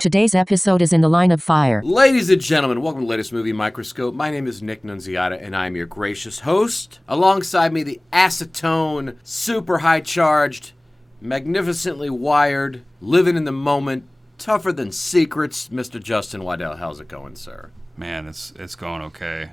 Today's episode is in the line of fire. Ladies and gentlemen, welcome to the latest movie microscope. My name is Nick Nunziata, and I'm your gracious host. Alongside me, the acetone, super high charged, magnificently wired, living in the moment, tougher than secrets, Mr. Justin Waddell. How's it going, sir? Man, it's it's going okay.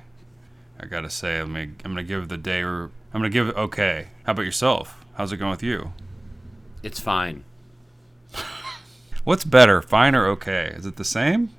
I gotta say, I'm gonna, I'm gonna give the day. I'm gonna give it okay. How about yourself? How's it going with you? It's fine. What's better, fine or okay? Is it the same?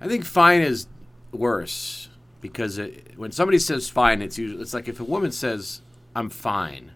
I think fine is worse because it, when somebody says fine, it's usually it's like if a woman says I'm fine,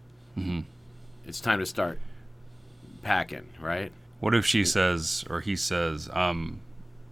it's time to start packing, right? What if she says or he says, um,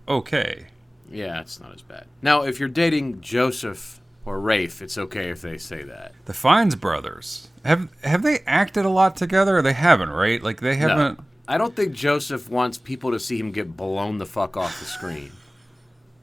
okay? Yeah, it's not as bad. Now, if you're dating Joseph or Rafe, it's okay if they say that. The Fiennes brothers have have they acted a lot together? Or they haven't, right? Like they haven't. No, I don't think Joseph wants people to see him get blown the fuck off the screen.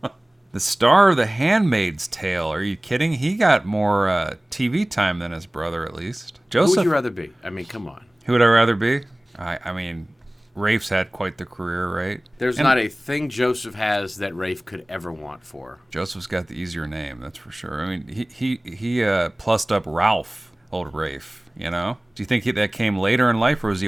The star of The Handmaid's Tale. Are you kidding? He got more uh, TV time than his brother, at least. Who Joseph. would you rather be? I mean, come on. Who would I rather be? I, I mean, Rafe's had quite the career, right? There's And not a thing Joseph has that Rafe could ever want for. Joseph's got the easier name, that's for sure. I mean, he he he uh, plussed up Ralph, old Rafe. You know? Do you think he, that came later in life, or was he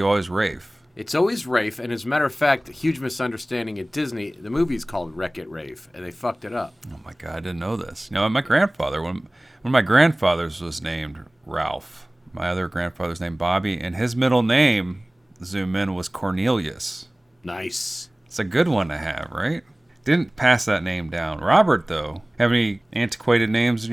always Rafe? It's always Rafe, and as a matter of fact, a huge misunderstanding at Disney. The movie's called Wreck It Rafe, and they fucked it up. Oh my God, I didn't know this. You know, my grandfather, when one of my grandfathers was named Ralph. My other grandfather's named Bobby, and his middle name, zoom in, was Cornelius. Nice. It's a good one to have, right? Didn't pass that name down. Robert, though, have any antiquated names in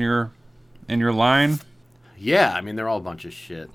your in your line? Yeah, I mean they're all a bunch of shit.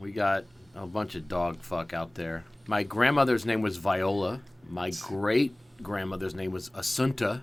We got a bunch of dog fuck out there. My grandmother's name was Viola. My great grandmother's name was Assunta.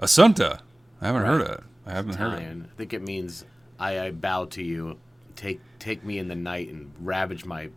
Asunta. I haven't heard Right. it. I haven't heard it. Italian. I think it means I, I bow to you. Take take me in the night and ravage my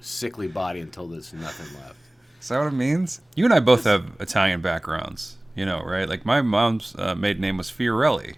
sickly body until there's nothing left. Is that what it means? You and I both have Italian backgrounds, you know, right? Like my mom's uh, maiden name was Fiorelli.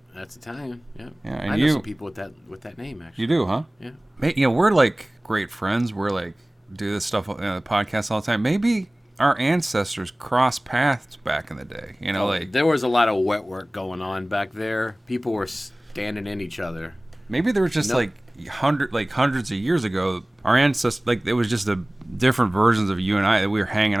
That's Italian. Yeah. Yeah, and I know you- some people with that with that name actually. You do, huh? Yeah. You know, we're like great friends. We're like do this stuff on the podcast all the time. Maybe our ancestors crossed paths back in the day. You know, oh, like there was a lot of wet work going on back there. People were standing in each other. maybe there was just No. like hundred, like hundreds of years ago, our ancestors, like it was just the different versions of you and I that we were hanging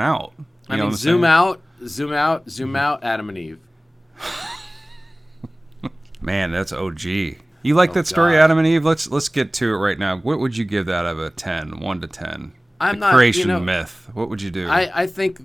out. You I know mean, zoom saying? out, zoom out, zoom mm-hmm. out. Adam and Eve. Man, that's OG. You like Oh, that story, God. Adam and Eve? Let's let's get to it right now. What would you give that out of a 10? 1 to 10? I'm the not- you creation know, myth. What would you do? I, I think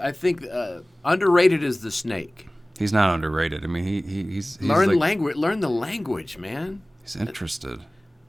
I think uh, underrated is the snake. he's not underrated. I mean, he, he he's, he's learn like, language. Learn the language, man. he's interested.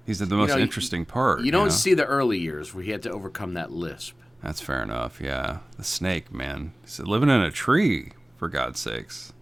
He's the, the most know, interesting part. You don't know? see the early years where he had to overcome that lisp. That's fair enough. Yeah, the snake, man. He's living in a tree for God's sakes.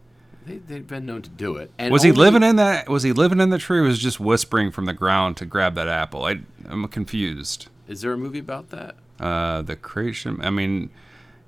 They, they've been known to do it. And Was he living in that? Was he living in the tree? Or was he just whispering from the ground to grab that apple? I, I'm confused. Is there a movie about that? Uh, the creation. I mean,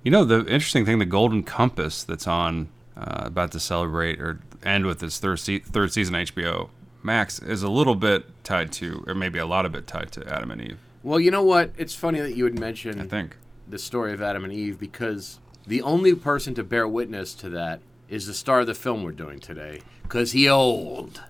you know, the interesting thing, the Golden Compass that's on, uh, about to celebrate or end with its third se- third season HBO Max is a little bit tied to, or maybe a lot of it tied to Adam and Eve. Well, you know what? It's funny that you would mention I think. the story of Adam and Eve because the only person to bear witness to that is the star of the film we're doing today because he old,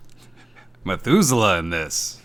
Methuselah in this.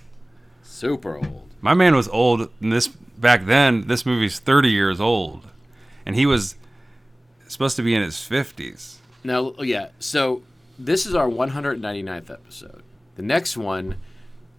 super old. My man was old in this back then. This movie's 30 years old, and he was supposed to be in his 50s. Now, yeah, so this is our 199th episode. The next one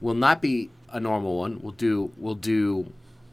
will not be a normal one. We'll do we'll do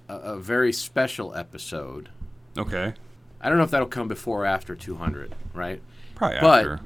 a, a very special episode. Okay, I don't know if that'll come before or after 200, right? probably But- after.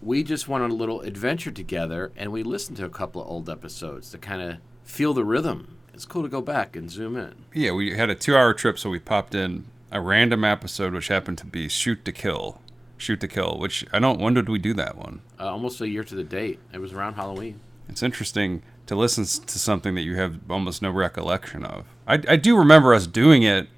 we just went on a little adventure together and we listened to a couple of old episodes to kind of feel the rhythm. It's cool to go back and zoom in. Yeah, we had a two-hour trip, so we popped in a random episode, which happened to be Shoot to Kill. Shoot to Kill, which I don't. When did we do that one? Uh, almost a year to the date. It was around Halloween. It's interesting to listen to something that you have almost no recollection of. I, I do remember us doing it,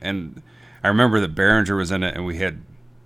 and I remember that Berenger was in it, and we had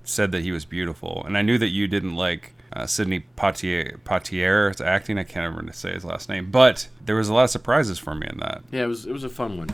said that he was beautiful. And I knew that you didn't like uh, Sidney Poitier, Poitier's acting. I can't remember to say his last name, but there was a lot of surprises for me in that. Yeah, it was it was a fun one.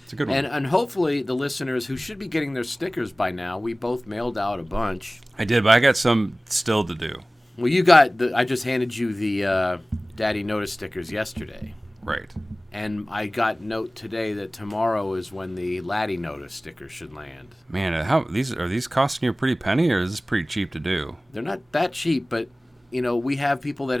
It's a good one. And and hopefully the listeners who should be getting their stickers by now, we both mailed out a bunch. I did, but I got some still to do. Well, you got the I just handed you the uh, Daddy Notice stickers yesterday. Right. And I got note today that tomorrow is when the Laddie Notice stickers should land. Man, how these are these costing you a pretty penny, or is this pretty cheap to do? They're not that cheap, but you know we have people that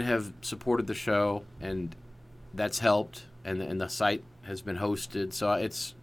have supported the show, and that's helped, and and the site has been hosted, so it's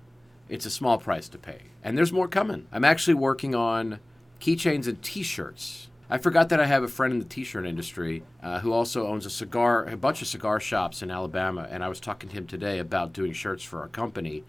it's a small price to pay. And there's more coming. I'm actually working on keychains and T-shirts. I forgot that I have a friend in the T-shirt industry uh, who also owns a cigar, a bunch of cigar shops in Alabama, and I was talking to him today about doing shirts for our company.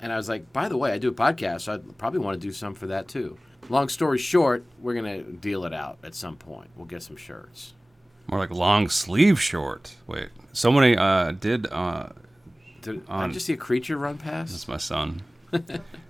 And I was like, by the way, I do a podcast, so I'd probably want to do some for that too. Long story short, we're gonna deal it out at some point. We'll get some shirts. More like long sleeve short. Wait, somebody uh, did. Uh, Did I just see a creature run past? That's my son.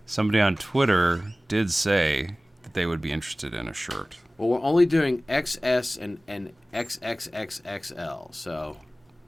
Somebody on Twitter did say that they would be interested in a shirt. Well, we're only doing XS and, and XXXXL, so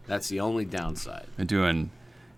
that's the only downside. They're doing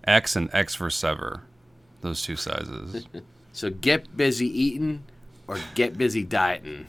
X and X for sever, those two sizes. So get busy eating or get busy dieting.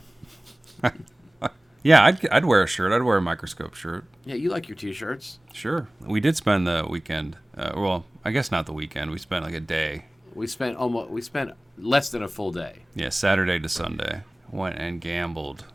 yeah, I'd, I'd wear a shirt. I'd wear a microscope shirt. Yeah, you like your t-shirts. Sure. We did spend the weekend. Uh, well, I guess not the weekend. We spent like a day. We spent almost we spent less than a full day. Yeah, Saturday to Sunday. Went and gambled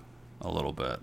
a little bit.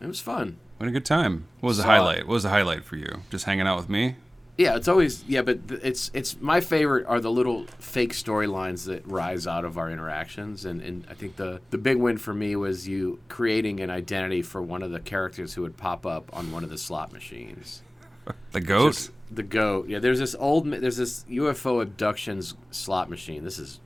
It was fun. We had a good time. What was the Saw- highlight? What was the highlight for you? Just hanging out with me? Yeah, it's always yeah, but th- it's it's my favorite are the little fake storylines that rise out of our interactions, and, and I think the the big win for me was you creating an identity for one of the characters who would pop up on one of the slot machines. The goat? Just the goat. Yeah, there's this old there's this UFO abductions slot machine. This is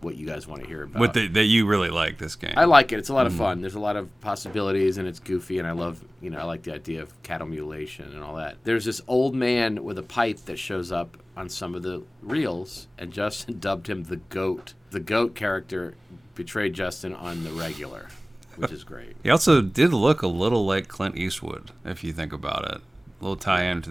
what you guys want to hear about. the, that you really like this game. I like it. It's a lot of Mm. fun. There's a lot of possibilities, and it's goofy. And I love, you know, I like the idea of cattle mutilation and all that. There's this old man with a pipe that shows up on some of the reels, and Justin dubbed him the goat. The goat character betrayed Justin on the regular, which is great. He also did look a little like Clint Eastwood, if you think about it. Little tie-in to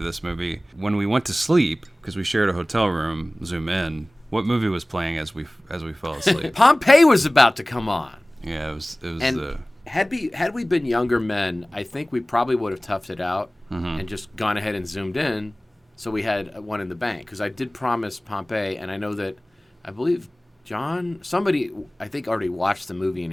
this movie. When we went to sleep, because we shared a hotel room, zoom in. What movie was playing as we as we fell asleep? Pompeii was about to come on. yeah, it was it was And uh, had we had we been younger men, I think we probably would have toughed it out and just gone ahead and zoomed in, so we had one in the bank. Because I did promise Pompeii, and I know that I believe John, somebody I think already watched the movie in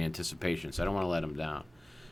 anticipation, so I don't want to let him down.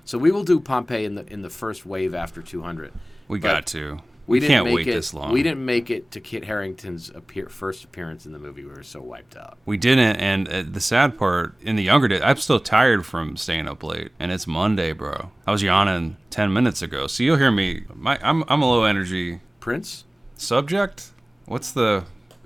So we will do Pompeii in the in the first wave after 200. We but got to. We, We, didn't can't make wait it, this long. We didn't make it to Kit Harington's appear, first appearance in the movie. We were so wiped out. We didn't, and uh, the sad part in the younger days, I'm still tired from staying up late, and it's Monday, bro. I was yawning ten minutes ago, so you'll hear me. My, I'm I'm a low energy Prince, subject. What's the?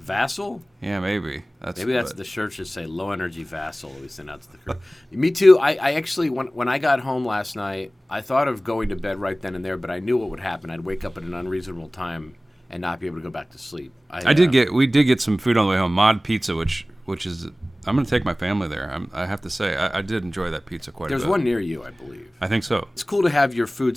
Vassal. Yeah, maybe that's Maybe that's but- the shirt should say low energy vassal we send out to the crew. Me too. I, I actually when when I got home last night, I thought of going to bed right then and there, but I knew what would happen. I'd wake up at an unreasonable time and not be able to go back to sleep. I did uh, get we did get some food on the way home. Mod Pizza, which which is I'm gonna take my family there. I'm, I have to say I, I did enjoy that pizza quite There's a bit. There's one near you, I believe. I think so. It's cool to have your food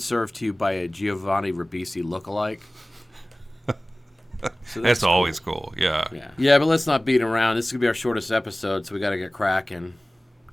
served to you by a Giovanni Ribisi lookalike. So That's always cool. Yeah. Yeah. Yeah, but let's not beat around. This is gonna be our shortest episode, so we got to get cracking.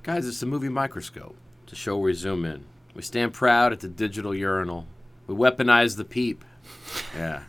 Guys, it's the movie Microscope. It's a show where we zoom in. We stand proud at the digital urinal. We weaponize the peep. Yeah.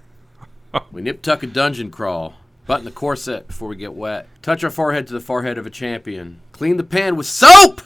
we nip tuck a dungeon crawl. Button the corset before we get wet. Touch our forehead to the forehead of a champion. Clean the pan with soap!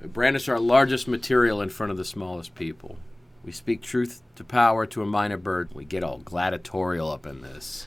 We brandish our largest material in front of the smallest people. We speak truth to power to a minor bird. We get all gladiatorial up in this.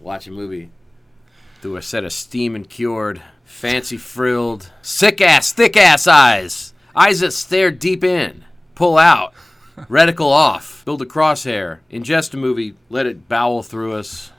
Watch a movie through a set of steam and cured, fancy frilled, sick ass, thick ass eyes. Eyes that stare deep in, pull out, reticle off, build a crosshair, ingest a movie, let it bowel through us,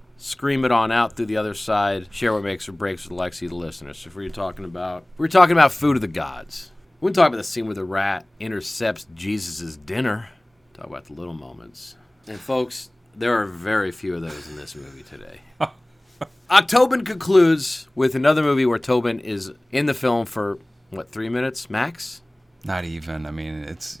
scream it on out through the other side, share what makes or breaks with Lexi, the listeners. If we're talking about, we're talking about food of the gods. We talk about the scene where the rat intercepts Jesus' dinner. Talk about the little moments. And folks, there are very few of those in this movie today. October concludes with another movie where Tobin is in the film for what three minutes max. Not even. I mean, it's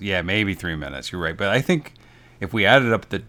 yeah, maybe three minutes. You're right, but I think if we added up the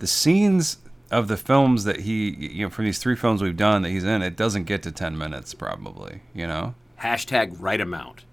the scenes of the films that he, you know, from these three films we've done that he's in, it doesn't get to ten minutes probably. You know. Hashtag right amount.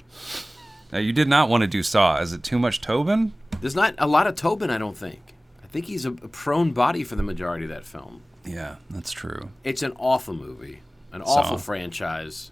Now, you did not want to do Saw. Is it too much Tobin? There's not a lot of Tobin, I don't think. I think he's a, a prone body for the majority of that film. Yeah, that's true. It's an awful movie, an Saw. awful franchise.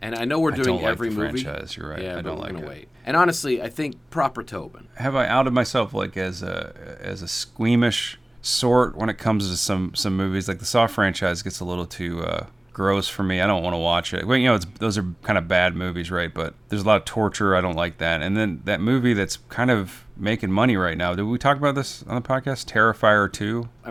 And I know we're I doing don't like every the movie. franchise, you're right. Yeah, I don't like it. wait. And honestly, I think proper Tobin. Have I outed myself like as a as a squeamish sort when it comes to some some movies? Like the Saw franchise gets a little too uh, gross for me. I don't want to watch it. Well, you know, it's, those are kind of bad movies, right? But there's a lot of torture. I don't like that. And then that movie that's kind of making money right now. Did we talk about this on the podcast? Terrifier two. I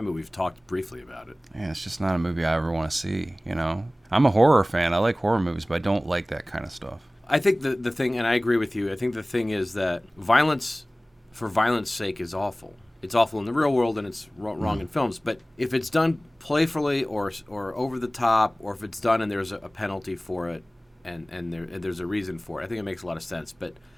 mean, we've talked briefly about it. Yeah, it's just not a movie I ever want to see. You know, I'm a horror fan. I like horror movies, but I don't like that kind of stuff. I think the the thing, and I agree with you. I think the thing is that violence, for violence' sake, is awful. It's awful in the real world, and it's wrong, wrong in films. But if it's done playfully or or over the top, or if it's done and there's a, a penalty for it, and and, there, and there's a reason for it, I think it makes a lot of sense. But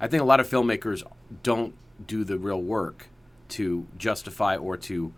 I think a lot of filmmakers don't do the real work to justify or to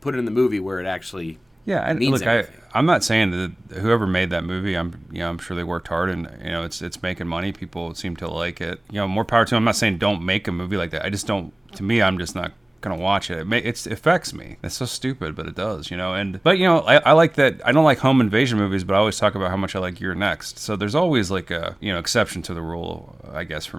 put it in the movie where it actually Yeah, and means look, I, anything. I'm not saying that whoever made that movie, I'm, you know, I'm sure they worked hard, and you know, it's it's making money. People seem to like it. You know, more power to them. I'm not saying don't make a movie like that. I just don't. To me, I'm just not gonna watch it. It, may, it's, it affects me. It's so stupid, but it does. You know, and but you know, I, I like that. I don't like home invasion movies, but I always talk about how much I like You're Next. So there's always like a you know exception to the rule, I guess, for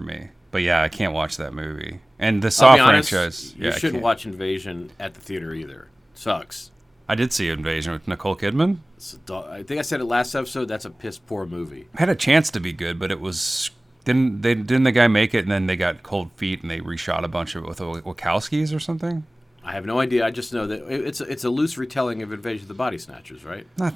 me. But yeah, I can't watch that movie. And the Saw honest, franchise. you yeah, shouldn't watch Invasion at the theater either. Sucks. I did see Invasion with Nicole Kidman. It's a do- I think I said it last episode. That's a piss poor movie. had a chance to be good, but it was didn't they didn't the guy make it and then they got cold feet and they reshot a bunch of it with Wachowskis or something? I have no idea. I just know that it's a, it's a loose retelling of Invasion of the Body Snatchers, right? Not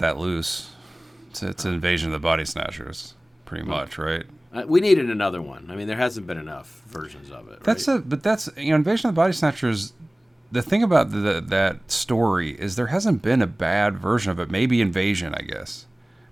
that loose. It's, it's an invasion of the body snatchers, pretty much, right? Uh, we needed another one. I mean, there hasn't been enough versions of it. That's right? a but that's you know invasion of the body snatchers. The thing about the, that story is there hasn't been a bad version of it. Maybe invasion, I guess,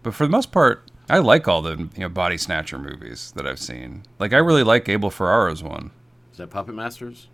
but for the most part, I like all the you know body snatcher movies that I've seen. Like I really like Abel Ferrara's one. Is that Puppet Masters?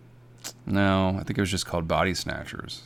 No, I think it was just called Body Snatchers.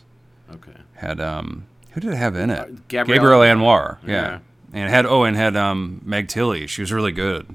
Okay. had um who did it have in it? Gabrielle Gabrielle Anwar. Anwar. Yeah. Yeah. And it had oh and had um Meg Tilly. She was really good.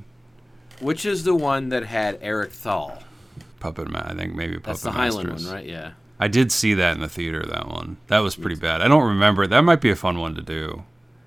Which is the one that had Eric Thal? Puppet Ma I think maybe Puppet Masters. That's the Heinlein one, right? Yeah. I did see that in the theater. That one. That was pretty bad. I don't remember it. That might be a fun one to do.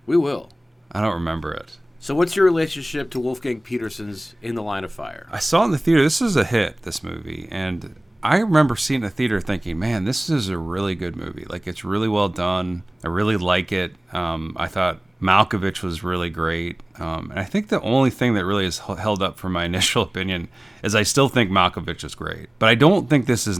We will. I don't remember it. So, what's your relationship to Wolfgang Petersen's In the Line of Fire? I saw it in the theater. This is a hit. This movie, and I remember seeing the theater, thinking, "Man, this is a really good movie. Like, it's really well done. I really like it. Um, I thought Malkovich was really great, um, and I think the only thing that really has held up for my initial opinion is I still think Malkovich is great, but I don't think this is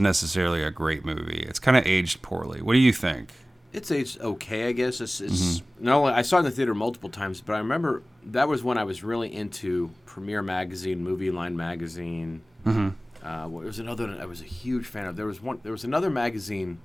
necessarily a great movie. It's kind of aged poorly. What do you think? It's aged okay, I guess. It's, it's no, I saw it in the theater multiple times, but I remember that was when I was really into Premiere Magazine, Movie Line Magazine. Mm-hmm. Uh, what was another I was a huge fan of. There was one. There was another magazine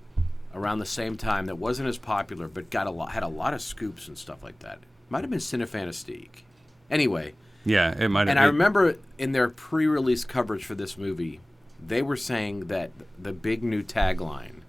around the same time that wasn't as popular, but got a lot had a lot of scoops and stuff like that. Might have been Cinefantastique. Anyway, Yeah, it might. and have I remember in their pre-release coverage for this movie, they were saying that the big new tagline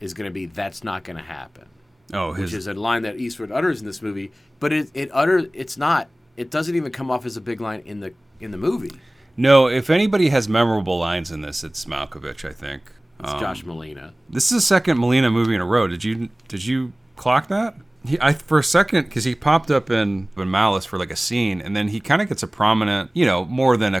is going to be "That's not going to happen." Oh, his which is a line that Eastwood utters in this movie, but it it utter it's not. It doesn't even come off as a big line in the in the movie. No, if anybody has memorable lines in this, it's Malkovich. I think. It's Um, Josh Malina. This is the second Malina movie in a row. Did you did you clock that? He, I for a second because he popped up in, in Malice for like a scene, and then he kind of gets a prominent, you know, more than a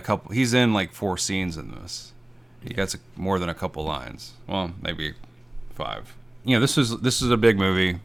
couple. He's in like four scenes in this. He gets a, more than a couple lines. Well, maybe five. You know, this is this is a big movie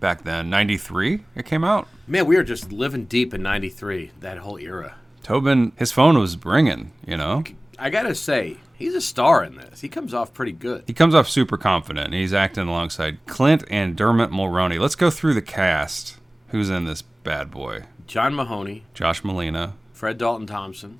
back then. Ninety three, it came out. Man, we were just living deep in '93. That whole era. Tobin, his phone was ringing. You know, I gotta say, he's a star in this. He comes off pretty good. he comes off super confident. He's acting alongside Clint and Dermot Mulroney. Let's go through the cast. Who's in this bad boy? John Mahoney, Josh Malina, Fred Dalton Thompson,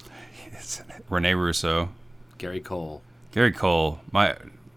Rene Russo, Gary Cole. Gary Cole. My,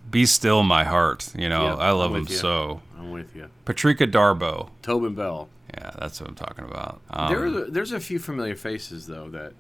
be still my heart. You know, Yeah, I love I'm him you. so. I'm with you. Patrika Darbo. Tobin Bell. Yeah, that's what I'm talking about. Um, there, there's a few familiar faces though that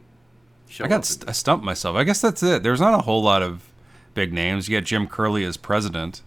I got st- I stumped myself. I guess that's it. There's not a whole lot of big names. You got Jim Curley as president.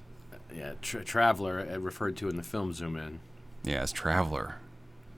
yeah, tra- Traveler uh, referred to in the film Zoom In. Yeah, as Traveler.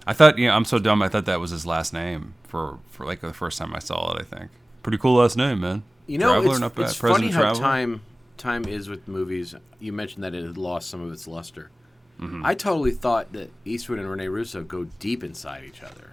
I thought, you know, I'm so dumb. I thought that was his last name for, for like the first time I saw it. I think pretty cool last name, man. You know, Traveler, it's, it's funny President how Traveler. time time is with movies. You mentioned that it had lost some of its luster. Mm-hmm. I totally thought that Eastwood and Rene Russo go deep inside each other,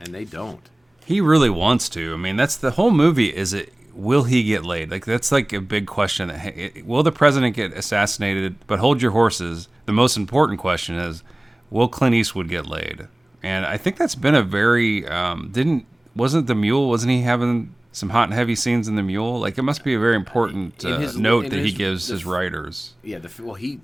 and they don't. He really wants to. I mean, that's the whole movie. Is it? Will he get laid? Like that's like a big question. That, hey, will the president get assassinated? But hold your horses. The most important question is, will Clint Eastwood get laid? And I think that's been a very um, didn't wasn't the mule? Wasn't he having some hot and heavy scenes in the mule? Like it must be a very important uh, his- note that he gives the his writers. Yeah, the, well, he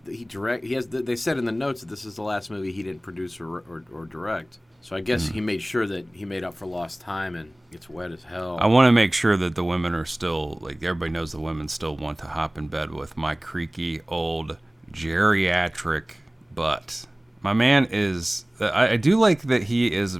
he direct. He has. They said in the notes that this is the last movie he didn't produce or or, or direct. So I guess Hmm. he made sure that he made up for lost time and it's wet as hell. I want to make sure that the women are still like everybody knows the women still want to hop in bed with my creaky old geriatric butt. My man is. I, I do like that he is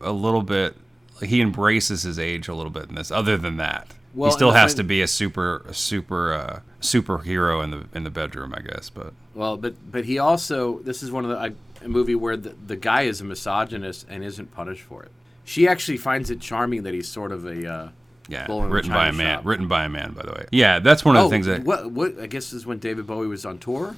a little bit. He embraces his age a little bit in this. Other than that, Well, he still has to be a super, a super, uh, superhero in the in the bedroom, I guess. But Well, but but he also this is one of the I, a movie where the, the guy is a misogynist and isn't punished for it. She actually finds it charming that he's sort of a uh, yeah, bull in a written by a man. shop. Written by a man, by the way. Yeah, that's one of the oh, things that what what I guess is when David Bowie was on tour.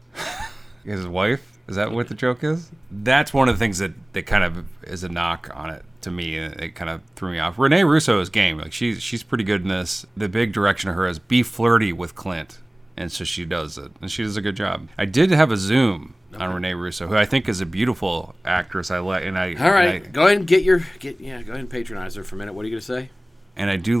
his wife. Is that what the joke is? That's one of the things that, that kind of is a knock on it to me, it kind of threw me off. Rene Russo is game. Like she's she's pretty good in this. The big direction of her is be flirty with Clint, and so she does it, and she does a good job. I did have a zoom on Renee Russo, who I think is a beautiful actress. I like, and I All right, I, go ahead and get your get yeah. Go ahead and patronize her for a minute. What are you gonna say? and I do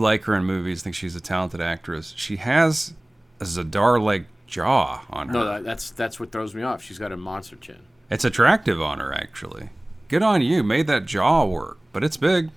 like her in movies. I think she's a talented actress. She has a Zadar like jaw on her. No, that, that's that's what throws me off. She's got a monster chin. It's attractive on her, actually. Good on you. Made that jaw work, but it's big.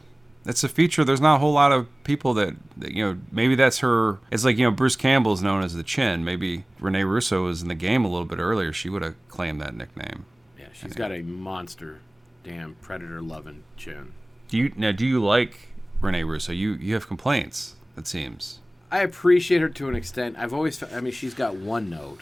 It's a feature. There's not a whole lot of people that, that, you know, maybe that's her. It's like, you know, Bruce Campbell's known as the chin. Maybe Rene Russo was in the game a little bit earlier. She would have claimed that nickname. Yeah, she's got a monster, damn predator loving chin. Do you now? Do you like Rene Russo? You you have complaints. It seems. I appreciate her to an extent. I've always, I mean, she's got one note.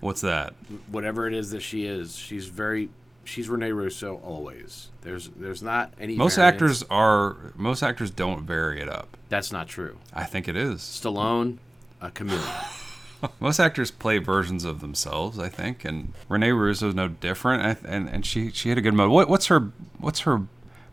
What's that? Whatever it is that she is, she's very, she's Rene Russo always. There's, there's not any. Most variance. actors are. Most actors don't vary it up. That's not true. I think it is. Stallone, a chameleon. Most actors play versions of themselves, I think, and Rene Russo is no different. And and she she had a good mode. What what's her what's her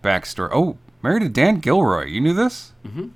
backstory? Oh, married to Dan Gilroy. You knew this? Mm-hmm.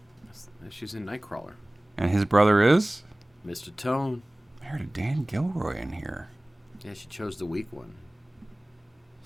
She's in Nightcrawler. And his brother is Mr. Tone. I heard to Dan Gilroy in here. Yeah, she chose the weak one.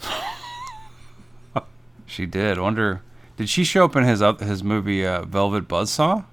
She did. Wonder did she show up in his oth- his movie uh, Velvet Buzzsaw?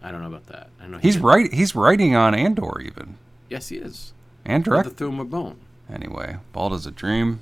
I don't know about that. I know he He's right. He's writing on Andor even Yes, he is. and direct. him a bone. Anyway, bald as a dream.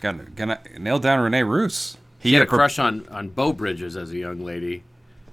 Gonna gonna nail down Rene Russo. He had a pro- crush on on Beau Bridges as a young lady,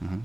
Mm-hmm.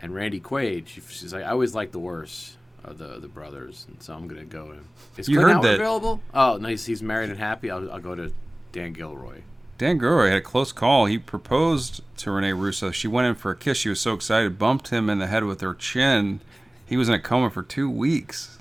And Randy Quaid. She, she's like, I always like the worst of the the brothers, and so I'm gonna go. To, is You Clint heard Howard that- available? Oh, no, he's, he's married and happy. I'll, I'll go to Dan Gilroy. Dan Gilroy had a close call. He proposed to Rene Russo. She went in for a kiss. She was so excited, bumped him in the head with her chin. He was in a coma for two weeks.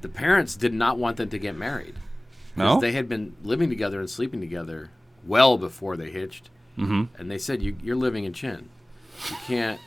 The parents did not want them to get married. No? they had been living together and sleeping together well before they hitched. mm-hmm. and they said you, you're living in chin. You can't.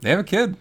They have a kid,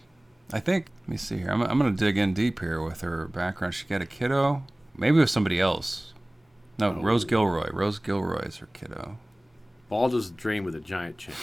I think. Let me see here. I'm, I'm going to dig in deep here with her background. She got a kiddo, maybe with somebody else. No, Oh. Rose Gilroy. Rose Gilroy is her kiddo. Baldur's dream with a giant chin.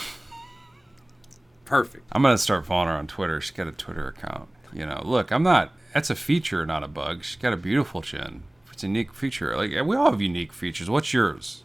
Perfect. I'm gonna start following her on Twitter. She's got a Twitter account. You know, look, I'm not. That's a feature, not a bug. She's got a beautiful chin. It's a unique feature. Like we all have unique features. What's yours?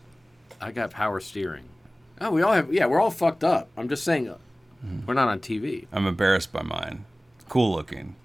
I got power steering. Oh, we all have. Yeah, we're all fucked up. I'm just saying, uh, uh, we're not on TV. I'm embarrassed by mine. Cool looking.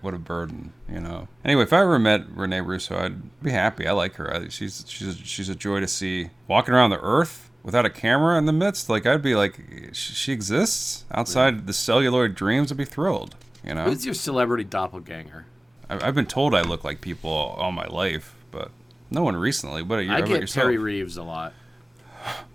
what a burden, you know. Anyway, if I ever met Rene Russo, I'd be happy. I like her. I, she's she's she's a joy to see. Walking around the earth without a camera in the midst, like I'd be like, she, exists outside the celluloid dreams. I'd be thrilled. You know. Who's your celebrity doppelganger? I- I've been told I look like people all my life, but no one recently. What you I get yourself? Terry Reeves a lot.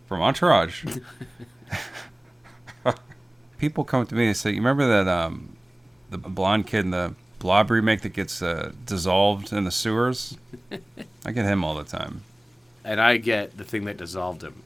from Entourage. people come up to me and say, "You remember that um, the blonde kid in the Blob remake that gets uh, dissolved in the sewers?" I get him all the time. And I get the thing that dissolved him.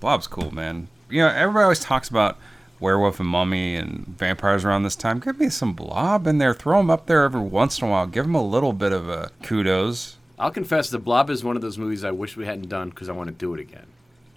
Blob's cool, man. You know, everybody always talks about werewolf and mummy and vampires around this time. Give me some Blob in there. Throw him up there every once in a while. Give him a little bit of a kudos. I'll confess, The Blob is one of those movies I wish we hadn't done because I want to do it again.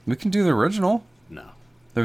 We can do the original.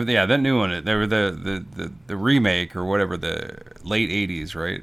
The, yeah, that new one. They were the, the, the, the remake or whatever, the late '80s, right?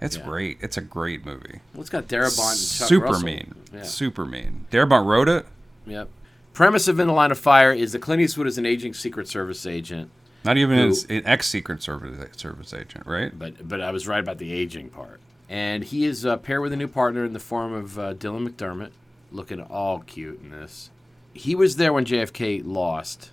It's Yeah. great. It's a great movie. Well, it's got Darabont and Chuck Super Russell. mean. Yeah. Super mean. Darabont wrote it. Yep. Premise of In the Line of Fire is that Clint Eastwood is an aging Secret Service agent, Not even Who- an, an ex Secret Service service agent, right? but but I was right about the aging part. And he is uh, paired with a new partner in the form of uh, Dylan McDermott, looking all cute in this. He was there when JFK lost,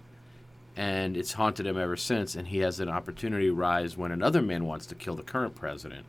and it's haunted him ever since. And he has an opportunity rise when another man wants to kill the current president,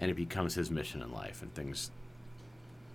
and it becomes his mission in life, and things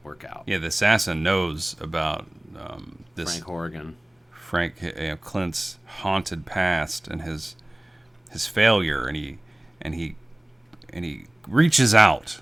work out. Yeah, the assassin knows about um, this Frank Horrigan. Frank you know, Clint's haunted past and his his failure, and he and he and he reaches out,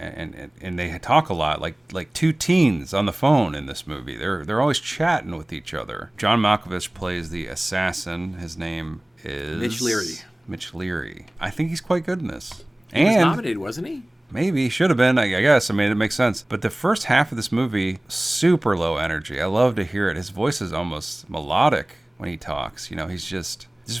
and and, and they talk a lot, like like two teens on the phone in this movie. They're they're always chatting with each other. John Malkovich plays the assassin. His name is Mitch Leary. Mitch Leary. I think he's quite good in this. He was and nominated, wasn't he? Maybe should have been. I I guess. I mean, it makes sense. But the first half of this movie, super low energy. I love to hear it. His voice is almost melodic when he talks. You know, he's just just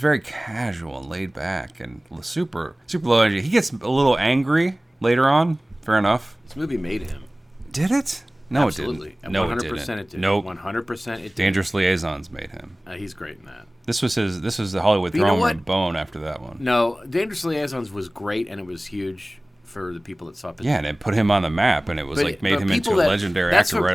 very casual and laid back and super super low energy. He gets a little angry later on. Fair enough. This movie made him. Did it? No, Absolutely. it didn't. No, it 100% didn't. it did. Nope. 100% it did. Dangerous Liaisons made him. Uh, he's great in that. This was his. This was the Hollywood you know throwing him a bone after that one. No, Dangerous Liaisons was great and it was huge for the people that saw it. Yeah, and it put him on the map, and it was But- like made him into a that- legendary actor a- right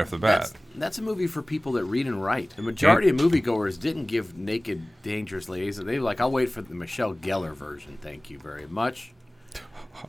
off the bat. That's, that's a movie for people that read and write. The majority of moviegoers didn't give Naked Dangerous Liaisons. They were like, I'll wait for the Michelle Gellar version. Thank you very much.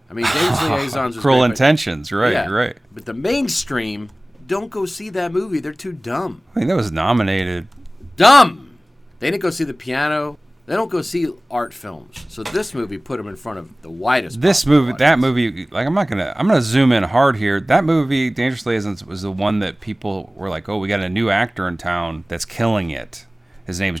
I mean, Dangerous Liaisons Cruel great, intentions, right? yeah, Right. But the mainstream, don't go see that movie. They're too dumb. I mean, that was nominated dumb. They didn't go see the piano. They don't go see art films. So this movie put them in front of the widest. this movie that movie like i'm not gonna i'm gonna zoom in hard here that movie dangerous liaisons was the one that people were like oh we got a new actor in town that's killing it his name's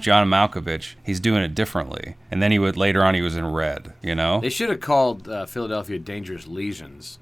john malkovich he's doing it differently and then he would later on he was in red you know They should have called uh, Philadelphia Dangerous Lesions.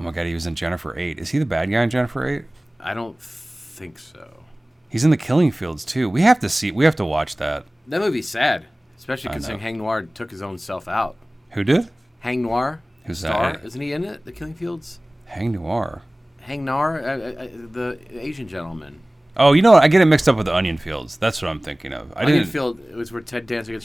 oh my god he was in jennifer 8 is he the bad guy in jennifer 8 I don't think so. he's in the killing fields too we have to see we have to watch that That movie's sad, especially I considering know. Haing Ngor took his own self out. who did Haing Ngor, Who's star, that? isn't he in it? The Killing Fields. Haing Ngor Haing Ngor, uh, uh, uh, the Asian gentleman. Oh you know what? I get it mixed up with the onion fields. That's what i'm thinking of. I Onion didn't Field it was where Ted Danson gets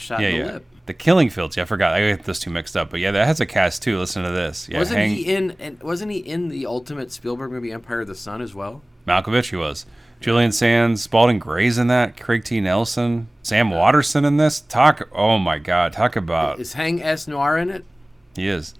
shot yeah in the yeah. lip. the killing fields. Yeah i forgot. I get those two mixed up. But yeah that has a cast too. Listen to this. Yeah wasn't hang he in? And wasn't he in the ultimate Spielberg movie Empire of the Sun as well? malkovich he was. Julian sands spalding gray's in that. Craig t. Nelson Sam Waterston in this. Talk oh my god talk about Is Haing S. Ngor in it? he is.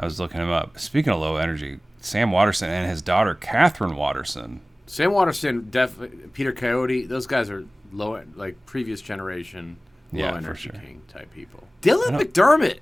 I was looking him up. Speaking of low energy Sam Waterston and his daughter Katherine Waterston Sam Waterston, def, Peter Coyote, those guys are low, like previous generation, low Yeah, energy sure. king type people. Dylan McDermott,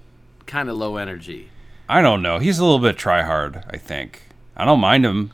kind of low energy. i don't know he's a little bit try hard i think i don't mind him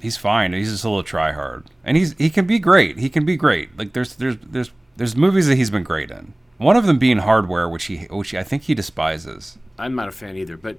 he's fine. He's just a little try hard, and he's he can be great. He can be great. Like there's there's there's there's movies that he's been great in. One of them being Hardware, which he which I think he despises. I'm not a fan either, but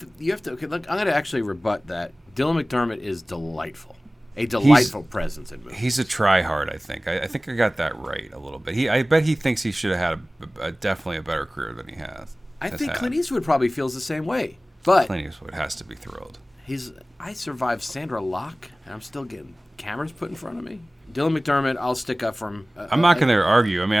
you have to. Okay, look, I'm going to actually rebut that. Dylan McDermott is delightful, a delightful presence in movies. He's a try hard. I think. I, I think I got that right a little bit. He I bet he thinks he should have had a, a, definitely a better career than he has. I has think had. Clint Eastwood probably feels the same way, but Clint Eastwood has to be thrilled. he's. I survived Sondra Locke, and I'm still getting cameras put in front of me. Dylan McDermott, I'll stick up for him. Uh, I'm not going to argue. I mean,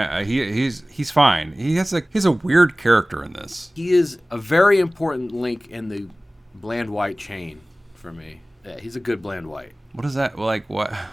I, he he's he's fine. He has a he's a weird character in this. He is a very important link in the bland white chain for me. Yeah, he's a good bland white. What is that like? What?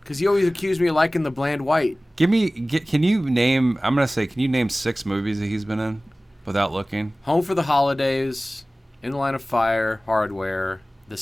Because you always accuse me of liking the bland white. Give me. Get, can you name? I'm gonna say. Can you name six movies that he's been in without looking? Home for the Holidays, In the Line of Fire, Hardware. The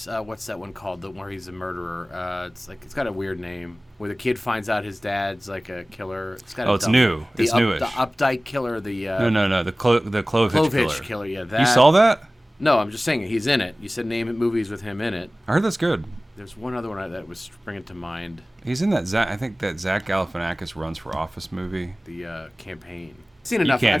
uh, what's that one called? The where he's a murderer. Uh, it's like it's got a weird name. Where the kid finds out his dad's like a killer. It's got. Oh, a it's new. The It's up, newish. The Updike killer. The uh, No, no, no. The Clo- the Clovehitch, Clovehitch killer. killer. Yeah, that. You saw that? No, I'm just saying he's in it. You said name it movies with him in it. I heard that's good. There's one other one that was springing to mind. He's in that. Zach, I think that Zach Galifianakis runs for office movie. The uh, campaign. Seen enough. I've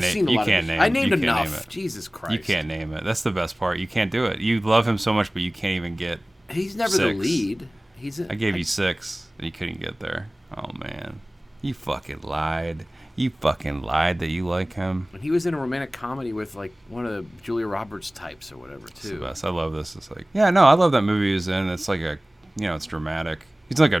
name- seen a you lot can't his- name- I named name enough. it. Jesus Christ. You can't name it. That's the best part. You can't do it. You love him so much, but you can't even get. He's never the lead. He's. A, I gave you six, and you couldn't get there. Oh man, you fucking lied. You fucking lied that you like him. And he was in a romantic comedy with like one of the Julia Roberts types or whatever It's the too. best. I love this. It's like, yeah, no, I love that movie he's in. It's like a, you know, it's dramatic. He's like a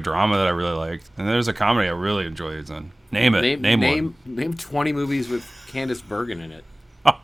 drama that I really liked, and there's a comedy I really enjoy he's in. Name it. Name Name, name one. name twenty movies with Candice Bergen in it.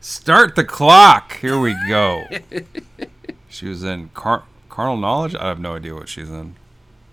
Start the clock. Here we go. she was in Car- Carnal Knowledge. I have no idea what she's in.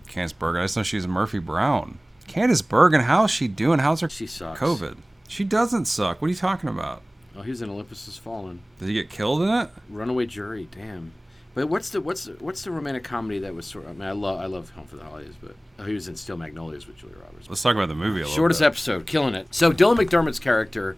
Candice Bergen. I just know she's Murphy Brown. Candice Bergen. How's she doing? How's her She sucks. COVID? She doesn't suck. What are you talking about? Oh, he was in Olympus Has Fallen. Did he get killed in it? Runaway Jury. Damn. But what's the what's the, what's the romantic comedy that was sort of? I mean, I love I love Home for the Holidays, but oh, he was in Steel Magnolias with Julia Roberts. Let's talk about the movie a little Shortest bit. episode, killing it. So Dylan McDermott's character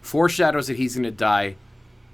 foreshadows that he's going to die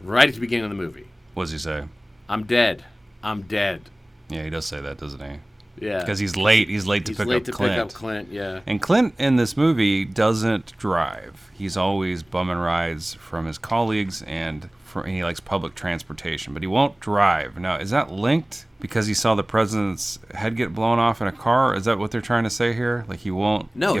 right at the beginning of the movie. What does he say? I'm dead. I'm dead. Yeah, he does say that, doesn't he? Yeah. Because he's late. He's late to he's pick late up to Clint. pick up Clint. Yeah. And Clint in this movie doesn't drive. He's always bumming rides from his colleagues and for, he likes public transportation, but he won't drive. Now, is that linked because he saw the president's head get blown off in a car? Is that what they're trying to say here? Like he won't No, get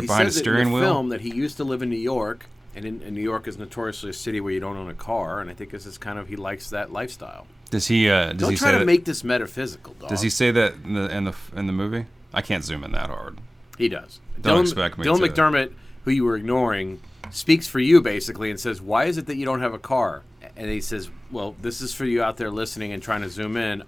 he behind a says it steering in the wheel? film that he used to live in New York, and, in, and New York is notoriously a city where you don't own a car, and I think this is kind of he likes that lifestyle. Does he? Uh, does Don't he try to that, make this metaphysical, dog. Does he say that in the in the in the movie? I can't zoom in that hard. He does. Don't Dylan, expect me Dylan to. McDermott, who you were ignoring, speaks for you basically and says, "Why is it that you don't have a car?" And he says, "Well, this is for you out there listening and trying to zoom in.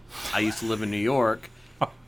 I used to live in New York.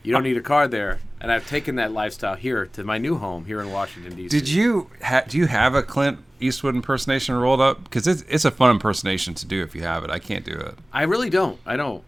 You don't need a car there, and I've taken that lifestyle here to my new home here in Washington D.C." Did you ha- do you have a Clint Eastwood impersonation rolled up? Because it's it's a fun impersonation to do if you have it. I can't do it. I really don't. I don't.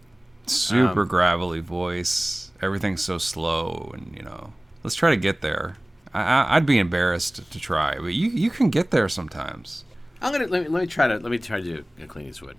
Super Um, gravelly voice. Everything's so slow, and you know. Let's try to get there. I, I, I'd be embarrassed to try, but you you can get there sometimes. I'm gonna let me, let me try to let me try to do a Clint Eastwood.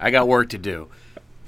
I got work to do.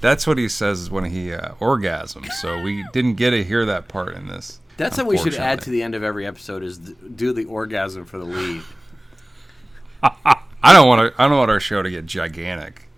That's what he says when he uh, orgasms. So we didn't get to hear that part in this. That's what we should add to the end of every episode is th- do the orgasm for the lead. I don't want to. I don't want our show to get gigantic.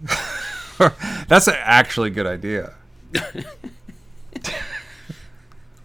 That's an actually good idea.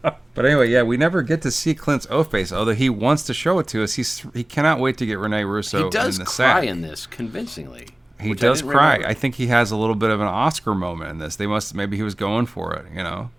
but anyway, yeah, we never get to see Clint's O face, although he wants to show it to us. He's he cannot wait to get Rene Russo he does in the cry sack. in this convincingly. He I does didn't cry. remember. I think he has a little bit of an Oscar moment in this. They must maybe he was going for it. You know,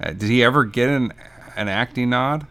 uh, did he ever get an an acting nod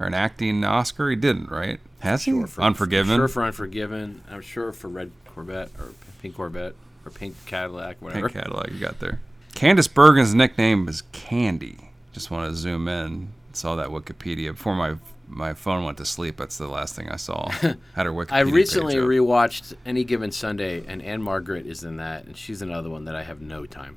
or an acting Oscar? He didn't, right? Has he? For- Unforgiven. Sure for Unforgiven. I'm sure for Red Corvette or Pink Corvette or Pink Cadillac, whatever. Pink Cadillac, you got there. Candice Bergen's nickname is Candy. Just want to zoom in. Saw that Wikipedia before my my phone went to sleep. That's the last thing I saw. Had her Wikipedia. I recently rewatched Any Given Sunday, and Ann-Margret is in that, and she's another one that I have no time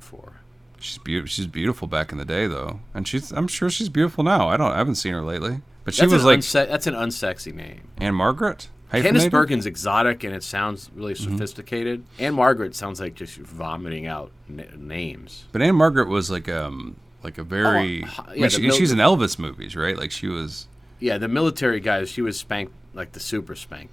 for. She's beautiful. She's beautiful back in the day, though, and she's. I'm sure she's beautiful now. I don't. I haven't seen her lately, but she That's was like unse- that's an unsexy name. Ann-Margret. Candice? Bergen's exotic and it sounds really Mm-hmm. sophisticated. And Margaret sounds like just vomiting out n- names. But Ann-Margret was like um like a very. Oh, I yeah, mean, the she, she's in Elvis movies, right? Like she was. Yeah, the military guys, she was spanked like the super spank.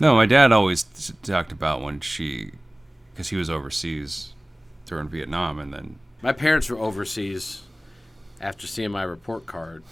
No, my dad always talked about when she, because he was overseas during Vietnam, and then My parents were overseas after seeing my report card.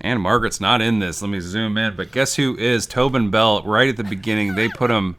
And Margaret's not in this. Let me zoom in. But guess who is? Tobin Bell, right at the beginning. They put him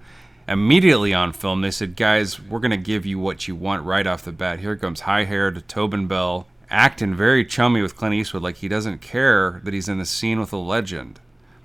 immediately on film. They said, guys, we're going to give you what you want right off the bat. Here comes high haired Tobin Bell, acting very chummy with Clint Eastwood, like he doesn't care that he's in the scene with a legend.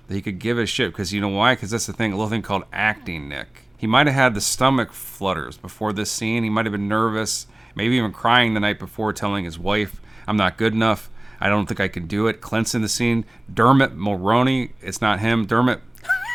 That he could give a shit. Because you know why? Because that's the thing, a little thing called acting, Nick. He might have had the stomach flutters before this scene. He might have been nervous, maybe even crying the night before, telling his wife, I'm not good enough. I don't think I can do it. Clint's in the scene. Dermot Mulroney, it's not him. Dermot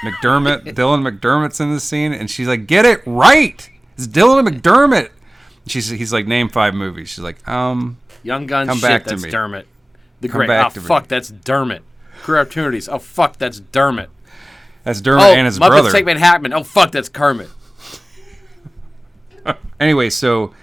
McDermott, Dylan McDermott's in the scene, and she's like, "Get it right! It's Dylan McDermott." She's he's like, "Name five movies." She's like, "Um, Young Guns, Come shit, back to me. Dermot. The Come great, oh to me. fuck, that's Dermot. Career opportunities, oh fuck, that's Dermot. that's Dermot Oh, and his Muppets brother." Take Manhattan, oh fuck, that's Kermit. Anyway, so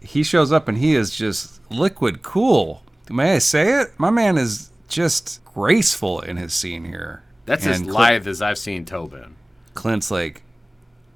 he shows up and he is just liquid cool. May I say it? My man is just graceful in his scene here. That's as Clint- lithe as I've seen Tobin. Clint's like,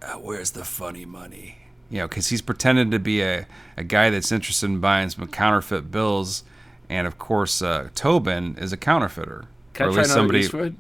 uh, "Where's the funny money?" You know, because he's pretending to be a, a guy that's interested in buying some counterfeit bills, and of course, uh, Tobin is a counterfeiter. Can Or I at try least another Eastwood?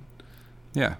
Yeah,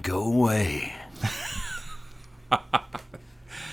Go away.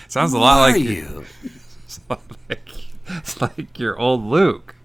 sounds a lot like you? It's like, it's like your old Luke.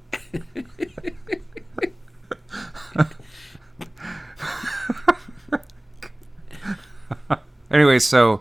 anyway, so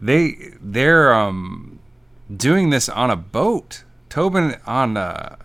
they they're um doing this on a boat. Tobin on uh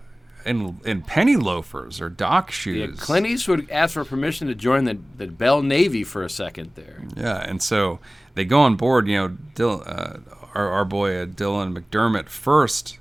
in in penny loafers or dock Yeah, shoes. Clint Eastwood asked for permission to join the, the Bell Navy for a second there. Yeah, and so they go on board. You know, Dil, uh, our our boy uh, Dylan McDermott first,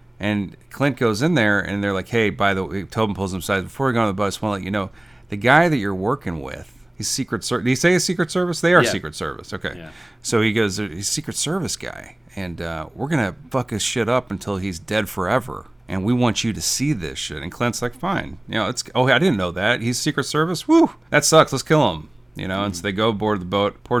and Clint goes in there, and they're like, "Hey, by the way," Tobin pulls him aside before we go on the bus. I just want to let you know, the guy that you're working with, he's Secret Service. Did he say he's Secret Service? They are Yeah. Secret Service. Okay. Yeah. So he goes, he's Secret Service guy, and uh, we're gonna fuck his shit up until he's dead forever. And we want you to see this shit. And Clint's like, fine. You know, it's oh, I didn't know that. He's Secret Service. Woo, that sucks. Let's kill him. You know, and so they go aboard the boat. Poor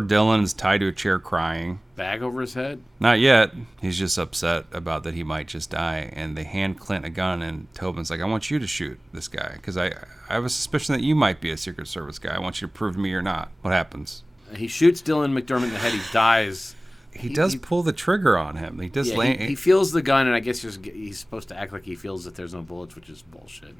Dylan is tied to a chair crying. Bag over his head. Not yet. He's just upset about that he might just die. And they hand Clint a gun, and Tobin's like, I want you to shoot this guy because I, I have a suspicion that you might be a Secret Service guy. I want you to prove to me you're not. What happens? He shoots Dylan McDermott in the head. He dies. He does pull the trigger on him. He does Yeah, lay. he, he feels the gun, and I guess just, he's supposed to act like he feels that there's no bullets, which is bullshit.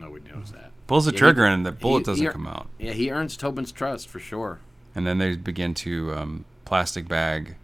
Nobody knows that. pulls the Yeah, he- trigger, and the bullet he- doesn't he- come out. Yeah, he earns Tobin's trust for sure. And then they begin to um, plastic bag.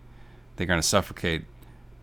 They're going to suffocate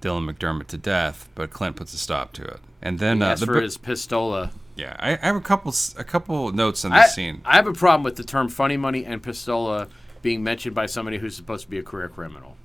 Dylan McDermott to death, but Clint puts a stop to it. And then He uh, the for his pistola. Yeah, I, I have a couple a couple notes in I, this scene. I have a problem with the term funny money and pistola being mentioned by somebody who's supposed to be a career criminal.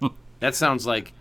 that sounds like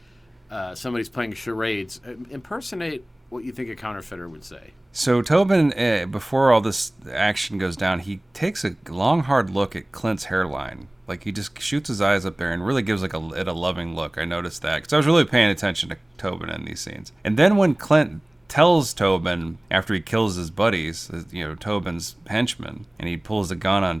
uh, somebody's playing charades. Uh, Impersonate what you think a counterfeiter would say. So Tobin, uh, before all this action goes down, he takes a long, hard look at Clint's hairline. Like he just shoots his eyes up there and really gives like a, it a loving look. I noticed that because I was really paying attention to Tobin in these scenes. And then when Clint tells Tobin after he kills his buddies, uh, you know Tobin's henchmen, and he pulls a gun on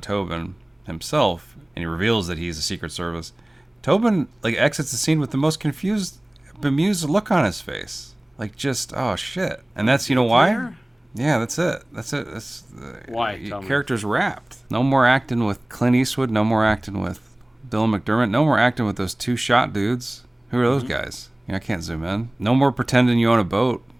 Tobin himself, and he reveals that he's a Secret Service. Tobin like exits the scene with the most confused, bemused look on his face. Like just oh shit, and that's you know why? Yeah, that's it. That's it. That's the Why? y- me. character's wrapped. No more acting with Clint Eastwood. No more acting with Dylan McDermott. No more acting with those two shot dudes. Who are Mm-hmm. those guys? You know, I can't zoom in. No more pretending you own a boat.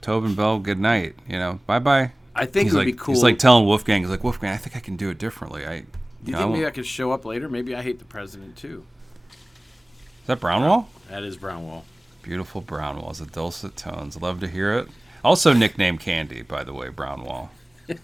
Tobin Bell, good night. You know, bye bye. I think He's it would like be cool. he's like telling Wolfgang, he's like Wolfgang, I think I can do it differently. I, Do you know, I think maybe I could show up later? Maybe I hate the president too. is that Brownwall? That is Brownwall. Beautiful Brownwall's a dulcet tones. Love to hear it. Also nicknamed Candy, by the way, Brownwall.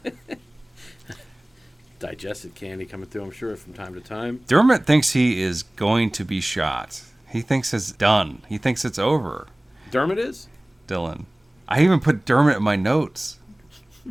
Digested candy coming through, I'm sure, from time to time. Dermot thinks he is going to be shot. He thinks it's done. He thinks it's over. Dermot is? Dylan. I even put Dermot in my notes.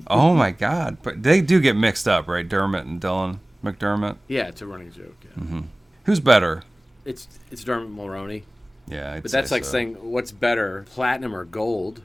Oh my god. But they do get mixed up, right? Dermot and Dylan. McDermott. Yeah, it's a running joke. Yeah. Mm-hmm. Who's better? It's it's Dermot Mulroney, Yeah, I'd but that's like so. saying what's better, platinum or gold?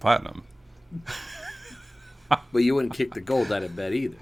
platinum. But you wouldn't kick the gold out of bed either.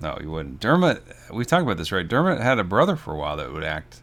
No, you wouldn't. Dermot, we talked about this, right? Dermot had a brother for a while that would act.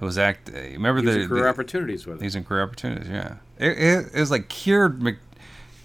It was act. uh, Remember the, in career the opportunities with it. He's in career opportunities. Yeah, it, it, it was like cured Mc,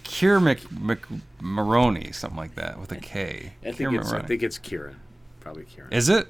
Cure Mc, McMaroney, something like that, with a K. I think it's I think it's Kieran, probably Kieran. Is it?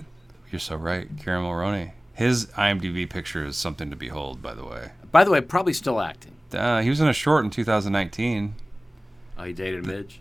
You're so right, Kieran Mulroney. His IMDb picture is something to behold, by the way. By the way, probably still acting. Uh, he was in a short in 2019, Oh, he dated Midge.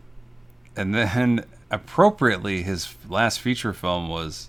and then appropriately, his last feature film was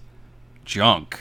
Junk.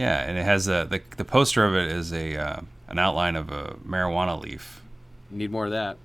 Yeah, and it has a the the poster of it is a uh, an outline of a marijuana leaf. Need more of that.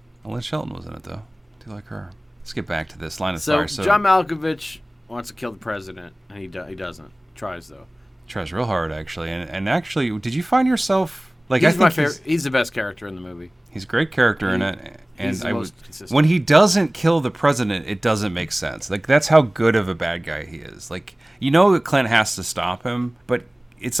Lynn Shelton was in it though. Do you like her? Let's get back to this line of So, fire. So John Malkovich wants to kill the president, and he do, he doesn't. Tries though. tries real hard actually, and and actually, did you find yourself like He's I my think favorite. he's, He's the best character in the movie. he's a great character in it, and he's the I most was consistent. when he doesn't kill the president, it doesn't make sense. Like that's how good of a bad guy he is. Like you know that Clint has to stop him, but it's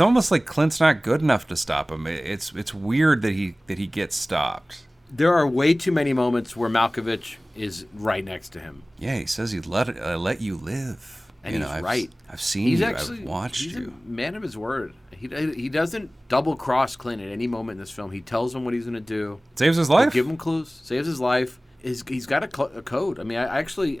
almost like Clint's not good enough to stop him. It's it's weird that he that he gets stopped. There are way too many moments where Malkovich is right next to him. Yeah, he says he'd let it, uh, let you live. And you know, he's I've, right. I've seen He's you. actually I've watched he's you. a man of his word. He he doesn't double cross Clint at any moment in this film. He tells him what he's going to do. Saves his life. Give him clues. Saves his life. He's, he's got a, cl- a code. I mean, I actually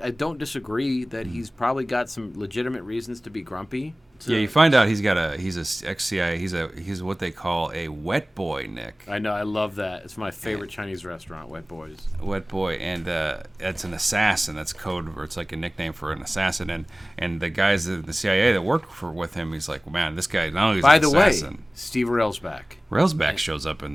I don't disagree that Hmm. he's probably got some legitimate reasons to be grumpy. Yeah, you find out he's got a he's a ex CIA. He's a he's what they call a wet boy, Nick. I know. I love that. It's my favorite Chinese restaurant, Wet Boys. Wet boy, and uh, it's an assassin. That's code, or it's like a nickname for an assassin. And and the guys at the CIA that work for with him, he's like, man, this guy not only is By an the assassin, way, Steve Railsback. Railsback shows up in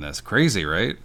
this. Crazy, right?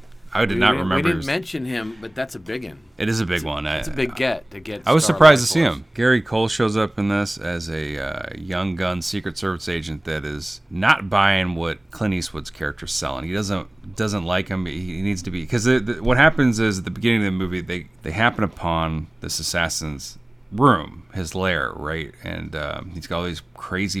I did We not remember. We didn't his- mention him, but that's a big one. it is a big one. It's a big get to get. I was surprised to see him. Gary Cole shows up in this as a uh, young gun Secret Service agent that is not buying what Clint Eastwood's character's selling. He doesn't doesn't like him. He he needs to be because what happens is at the beginning of the movie they they happen upon this assassin's room, his lair, right, and um, he's got all these crazy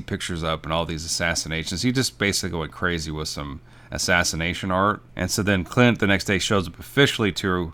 pictures up and all these assassinations. He just basically went crazy with some assassination art, and so then Clint the next day shows up officially to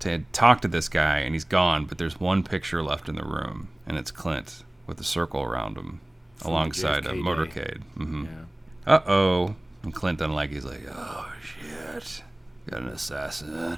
to talk to this guy and he's gone but there's one picture left in the room and it's clint with a circle around him the alongside a motorcade hmm Yeah. uh-oh and clint doesn't like he's like oh shit got an assassin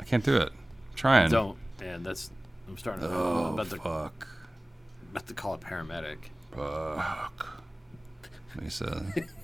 i can't do it I'm trying Don't. Man, that's. I'm starting to. I'm oh about to, fuck about to call a paramedic. fuck said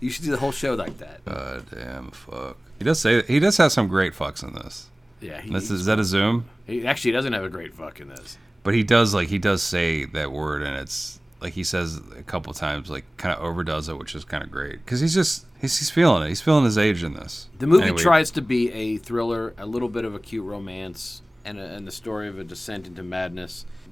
You should do the whole show like that. god damn fuck he does say he does have some great fucks in this Yeah. He, this is, is that a zoom he actually doesn't have a great fuck in this. But he does like he does say that word, and it's like he says a couple times, like kind of overdoes it, which is kind of great because he's just he's, he's feeling it. He's feeling his age in this. The movie Anyway, tries to be a thriller, a little bit of a cute romance, and, a, and the story of a descent into madness.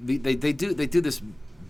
They, they, they do they do this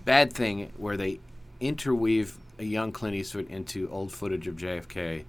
bad thing where they interweave a young Clint Eastwood into old footage of JFK.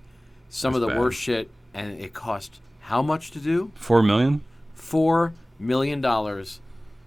Some of the bad. worst shit, and it cost how much to do? four million. Four million dollars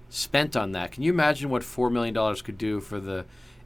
spent on that. Can you imagine what four million dollars could do for the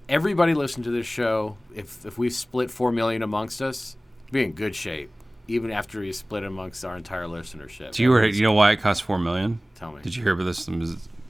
everybody listen to this show? If if we split four million amongst us, be in good shape. Even after we split amongst our entire listenership. Do you were, you know why it cost four million? Tell me. Did you hear about this?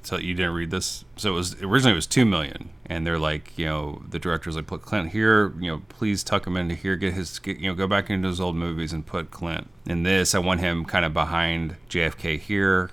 So you didn't read this. So it was originally it was two million, and they're like, you know, the director's like, put Clint here. You know, please tuck him into here. Get his, get, you know, go back into his old movies and put Clint in this. I want him kind of behind JFK here.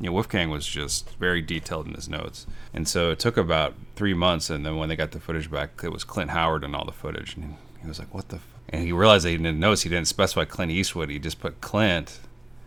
You know, Wolfgang was just very detailed in his notes, and so it took about three months. And then when they got the footage back, it was Clint Howard and all the footage, and he was like, "What the?" F-? And he realized they didn't notice he didn't specify Clint Eastwood. He just put Clint.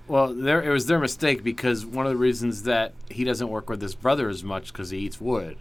Well, there it was their mistake because one of the reasons that he doesn't work with his brother as much because he eats wood.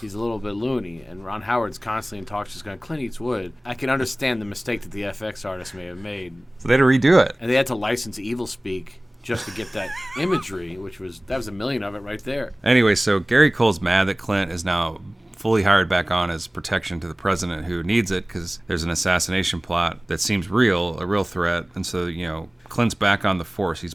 He's a little bit loony, and Ron Howard's constantly in talks just going, Clint eats wood. I can understand the mistake that the FX artist may have made, So they had to redo it. and they had to license Evilspeak just to get that imagery, which was that was a million of it right there. Anyway, so Gary Cole's mad that Clint is now fully hired back on as protection to the president who needs it because there's an assassination plot that seems real, a real threat. And so, you know, Clint's back on the force. He's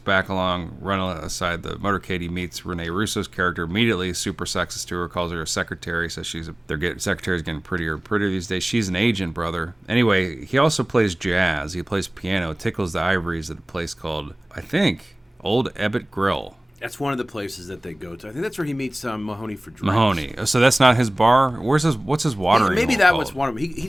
back along, running aside the motorcade. He meets Rene Russo's character immediately, super sexist to her, calls her a secretary, says she's a, they're getting secretaries getting prettier and prettier these days. She's an agent, brother. Anyway, he also plays jazz. He plays piano, tickles the ivories at a place called, I think, Old Ebbitt Grill. That's one of the places that they go to. I think that's where he meets um, Mahoney for drinks. Mahoney. So that's not his bar. Where's his? What's his watering? Maybe that called? was one of them. He, he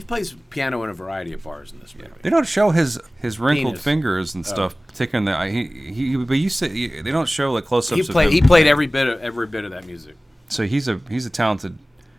plays piano in a variety of bars in this movie. They don't show his his wrinkled Penis. fingers and stuff. Taking the he, he but you say they don't show like close ups. He played. He played every bit of every bit of that music. So he's a he's a talented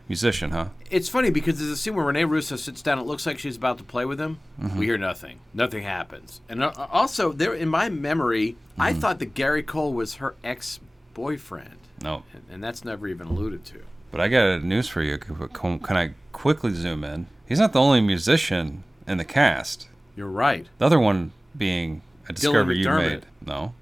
musician, huh? It's funny because there's a scene where Rene Russo sits down. It looks like she's about to play with him. Mm-hmm. We hear nothing. Nothing happens. And uh, also, there in my memory, I Mm-hmm. thought that Gary Cole was her ex boyfriend, No. and, and that's never even alluded to. But I got news for you. Can can I quickly zoom in? He's not the only musician in the cast. You're right. The other one being a discovery you made. No.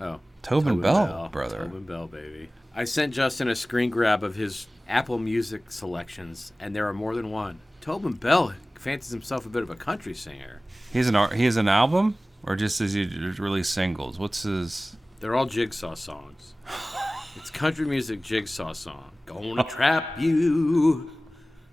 Oh, Tobin, Bell, brother. Tobin Bell, baby. I sent Justin a screen grab of his Apple Music selections, and there are more than one. Tobin Bell fancies himself a bit of a country singer. He's an he has an album or just does he release singles? What's his? They're all jigsaw songs. it's country music jigsaw song. Gonna trap you,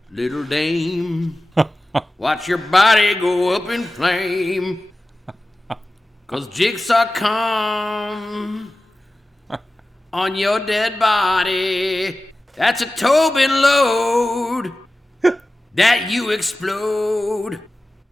little dame. Watch your body go up in flame. Cause jigsaw come on your dead body. That's a Tobin load that you explode.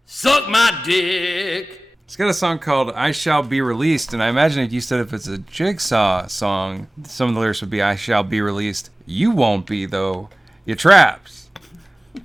Suck my dick. It's got a song called "I Shall Be Released," and I imagine if you said if it's a Jigsaw song, some of the lyrics would be "I shall be released." You won't be though. You're trapped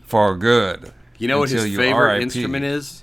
for good. You know what his favorite RIP. instrument is?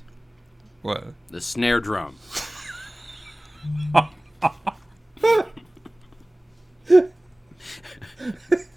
What? The snare drum.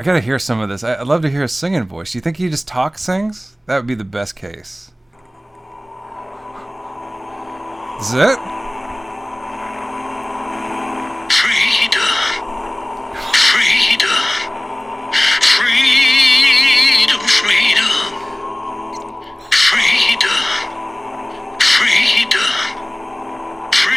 I gotta hear some of this. I- I'd love to hear a singing voice. Do you think he just talk sings? That would be the best case. Is it?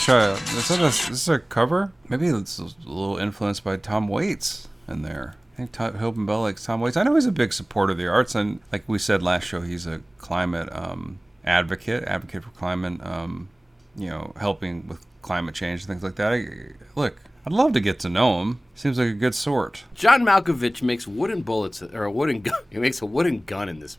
Child. Marvel Shire. Is that a, is this a cover? Maybe it's a little influenced by Tom Waits in there. I think Tom, and Bell likes Tom Waits. I know he's a big supporter of the arts, and like we said last show, he's a climate um, advocate, advocate for climate, um, you know, helping with climate change and things like that. I, look, I'd love to get to know him. Seems like a good sort. John Malkovich makes wooden bullets or a wooden gun. He makes a wooden gun in this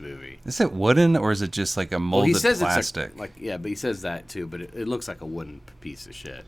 movie. Is it wooden or is it just like a Well, molded he says plastic? it's a, like yeah, but he says that too. But it, it looks like a wooden piece of shit.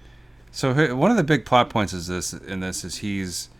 So one of the big plot points is this in this is he's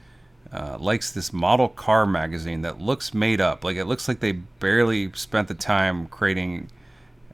uh, likes this model car magazine that looks made up. Like it looks like they barely spent the time creating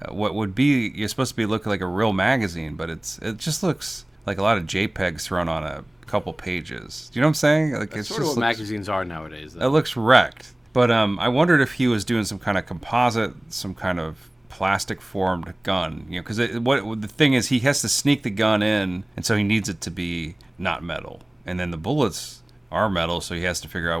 uh, what would be you're supposed to be looking like a real magazine, but it's it just looks like a lot of JPEGs thrown on a couple pages. Do you know what I'm saying? Like That's it's sort of what looks- magazines are nowadays. it looks wrecked. But um, I wondered if he was doing some kind of composite, some kind of plastic formed gun. You know, because what the thing is, he has to sneak the gun in, and so he needs it to be not metal. And then the bullets are metal, so he has to figure out a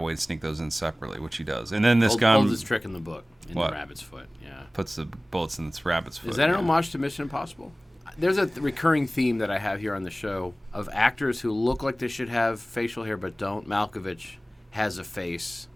way to sneak those in separately, which he does. And then this Old, gun oldest trick in the book in What? the rabbit's foot. Yeah. puts the bullets in its rabbit's foot. Is that an yeah. homage to Mission Impossible? There's a th- recurring theme that I have here on the show of actors who look like they should have facial hair but don't. Malkovich has a face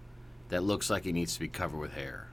that looks like he needs to be covered with hair.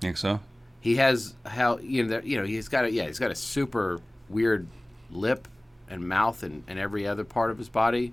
Think so? He has how you know you know he's got a yeah he's got a super weird lip and mouth and, and every other part of his body.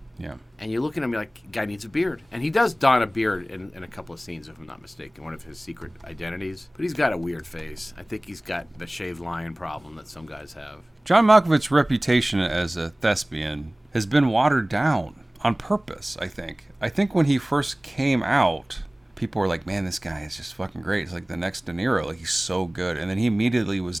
Yeah. And you look at him, you're like, guy needs a beard. And he does don a beard in, in a couple of scenes, if I'm not mistaken, one of his secret identities. But he's got a weird face. I think he's got the shaved lion problem that some guys have. John Malkovich's reputation as a thespian has been watered down on purpose, I think. I think when he first came out, people were like, man, this guy is just fucking great. It's like the next De Niro. Like, he's so good. And then he immediately was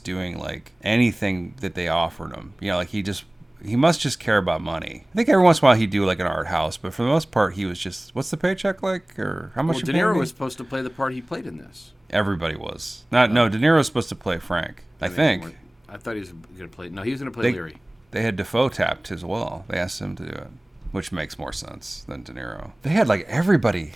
doing, like, anything that they offered him. You know, like, he just he must just care about money. I think every once in a while he'd do like an art house, but for the most part he was just what's the paycheck like or how much Well, De Niro was supposed to play the part he played in this. Everybody was. Not no, uh, De Niro was supposed to play Frank. I mean, think. I thought he was going to play. No, he was going to play They- Leary. They had Dafoe tapped as well. They asked him to do it, which makes more sense than De Niro. They had like everybody.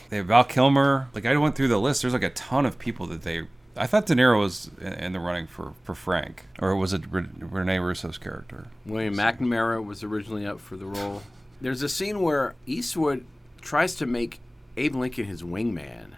They had Val Kilmer. Like I went through the list. There's like a ton of people that they. I thought De Niro was in, the running for, for Frank, or was it Rene Russo's character? William McNamara was originally up for the role. There's a scene where Eastwood tries to make Abe Lincoln his wingman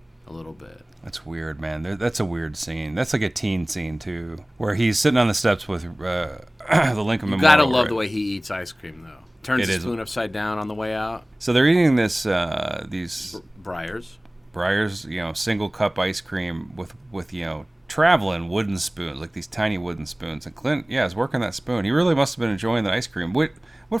a little bit. That's weird, man. That's a weird scene. That's like a teen scene too, where he's sitting on the steps with uh, the Lincoln You Memorial. gotta love right? the way he eats ice cream, though. Turns It the is. spoon upside down on the way out. So they're eating this uh, these Briars. Breyers, you know, single cup ice cream with with you know traveling wooden spoons, like these tiny wooden spoons. And Clint, yeah, is working that spoon. He really must have been enjoying the ice cream. What what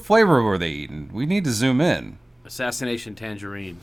flavor were they eating? We need to zoom in. Assassination tangerine.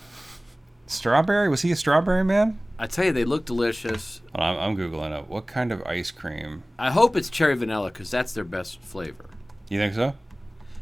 Strawberry? Was he a strawberry man? I tell you, they look delicious. I'm, I'm googling it. What kind of ice cream? I hope it's cherry vanilla because that's their best flavor. You think so?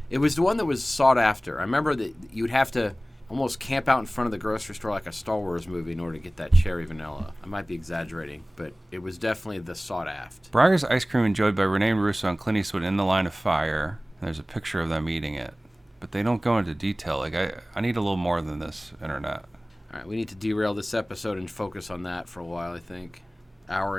It was the one that was sought after. I remember that you'd have to almost camp out in front of the grocery store like a Star Wars movie in order to get that cherry vanilla. I might be exaggerating, but it was definitely the sought after. Breyer's ice cream enjoyed by Rene Russo and Clint Eastwood in the line of fire. There's a picture of them eating it, but they don't go into detail. Like I, I need a little more than this internet. All right, we need to derail this episode and focus on that for a while, I think. Hour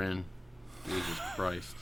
in. Jesus Christ.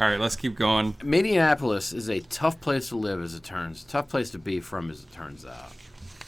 All right, let's keep going. Minneapolis is a tough place to live, as it turns. Tough place to be from, as it turns out.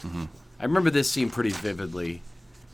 Mm-hmm. I remember this scene pretty vividly.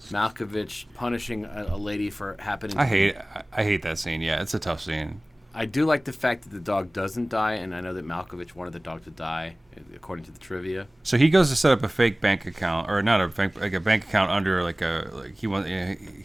Malkovich punishing a, a lady for happening. I hate, I, I hate that scene. Yeah, it's a tough scene. I do like the fact that the dog doesn't die, and I know that Malkovich wanted the dog to die, according to the trivia. So he goes to set up a fake bank account, or not a bank, like a bank account under like a like he wants.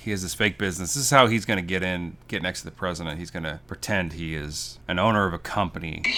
He has this fake business. This is how he's going to get in, get next to the president. He's going to pretend he is an owner of a company.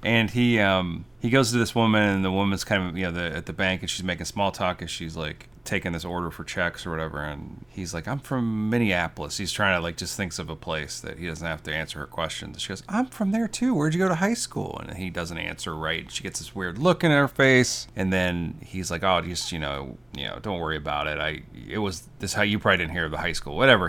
And he um he goes to this woman, and the woman's kind of you know the, at the bank, and she's making small talk and she's like taking this order for checks or whatever. And he's like, "I'm from Minneapolis." He's trying to like just thinks of a place that he doesn't have to answer her questions. She goes, "I'm from there too. Where'd you go to high school?" And he doesn't answer right. She gets this weird look in her face, and then he's like, "Oh, just you know, you know, don't worry about it. I it was this how you probably didn't hear of the high school, whatever."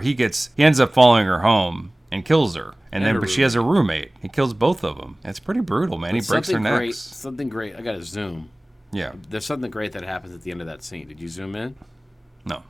He gets he ends up following her home and kills her. And, And then, but she has a roommate. He kills both of them. It's pretty brutal, man. he breaks their great, necks. something great. I got to zoom. Yeah. There's something great that happens at the end of that scene. Did you zoom in? No.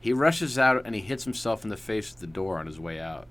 He rushes out and he hits himself in the face with the door on his way out.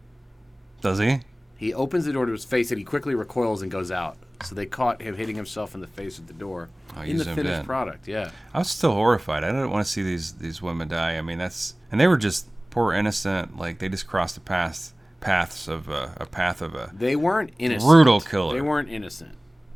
Does he? He opens the door to his face and he quickly recoils and goes out. So they caught him hitting himself in the face with the door Oh, in the finished in. product. Yeah. I was still horrified. I didn't want to see these these women die. I mean, that's and they were just poor innocent. Like they just crossed the path paths of a, a path of a. They weren't innocent. Brutal killer. They weren't innocent,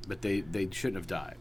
but they they shouldn't have died.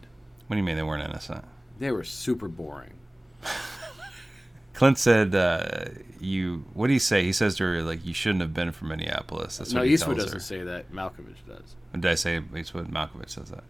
What do you mean they weren't innocent? They were super boring. Clint said, uh, "You." What do you say? He says to her, "Like you shouldn't have been from Minneapolis." That's no, what he Eastwood tells doesn't her. say that. Malkovich does. Did I say Eastwood? Malkovich says that.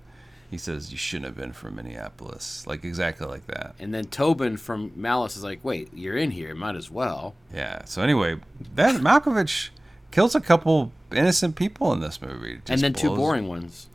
He says you shouldn't have been from Minneapolis. Like exactly like that. And then Tobin from Malice is like, "Wait, you're in here. Might as well." Yeah. So anyway, that Malkovich kills a couple innocent people in this movie. Just and then two boring ones.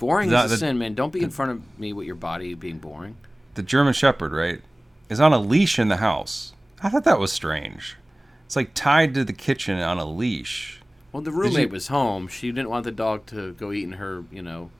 Boring The- is a the- sin, man. Don't be in front of me with your body being boring. the German Shepherd, right, is on a leash in the house. I thought that was strange. It's like tied to the kitchen on a leash. Well, the you- roommate was home. She didn't want the dog to go eating her. You know,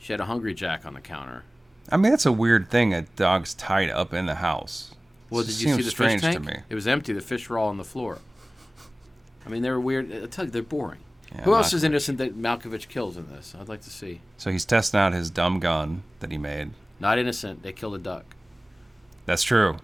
she had a hungry jack on the counter. I mean, that's a weird thing. A dog's tied up in the house. Well, It did you see the strange fish to tank? me. It was empty. The fish were all on the floor. I mean, they were weird. I tell you, they're boring. Yeah, Who else is innocent that Malkovich kills in this? I'd like to see. So he's testing out his dumb gun that he made. Not innocent. They killed a duck. That's true.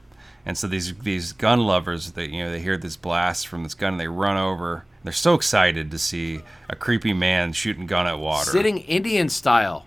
And so these these gun lovers, they you know they hear this blast from this gun, and they run over. They're so excited to see a creepy man shooting gun at water. Sitting Indian style.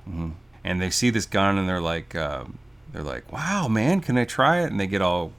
and they see this gun and they're like um, they're like wow man can i try it and they get all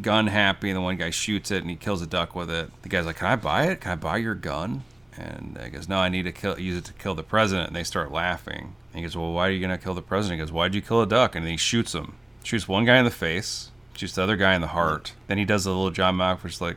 gun happy and the one guy shoots it and he kills a duck with it the guy's like can i buy it can i buy your gun and he goes no i need to kill use it to kill the president. And they start laughing. And he goes well why are you going to kill the president? He goes why'd you kill a duck? And he shoots him. Shoots one guy in the face shoots the other guy in the heart. Then he does a little john malkovich like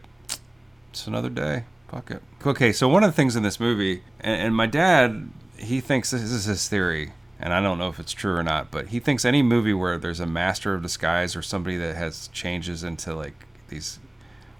it's another day. Fuck it. Okay, so one of the things in this movie, and, and my dad, he thinks this is his theory, and I don't know if it's true or not, but he thinks any movie where there's a master of disguise or somebody that has changes into like these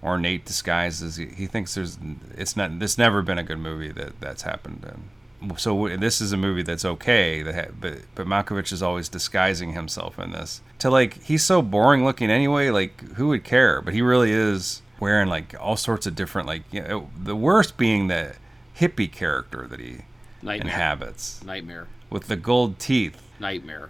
ornate disguises, he, he thinks there's it's not. This never been a good movie that that's happened in. So this is a movie that's okay, that ha- but but Malkovich is always disguising himself in this. To like he's so boring looking anyway. Like who would care? But he really is wearing like all sorts of different like you know, the worst being the hippie character that he Nightmare. inhabits Nightmare. with the gold teeth. Nightmare.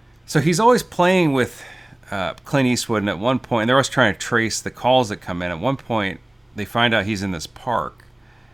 So he's always playing with uh, Clint Eastwood, and at one point, they're always trying to trace the calls that come in. At one point, they find out he's in this park,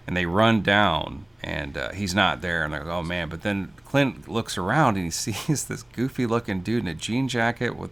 and they run down, and uh, he's not there, and they're like, "Oh man!" But then Clint looks around and he sees this goofy-looking dude in a jean jacket with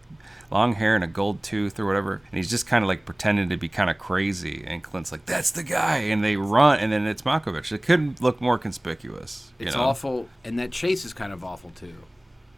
long hair and a gold tooth or whatever, and he's just kind of like pretending to be kind of crazy. And Clint's like, "That's the guy," and they run, and then it's Malkovich. It couldn't look more conspicuous. you It's know? awful, and that chase is kind of awful too.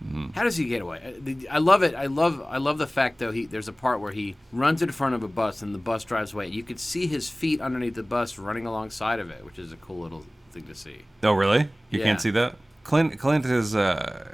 Mm-hmm. How does he get away? Uh, I love it. I love. I love the fact though. He there's a part where he runs in front of a bus and the bus drives away. You could see his feet underneath the bus running alongside of it, which is a cool little thing to see. Oh, really? You Yeah. can't see that? Clint Clint is uh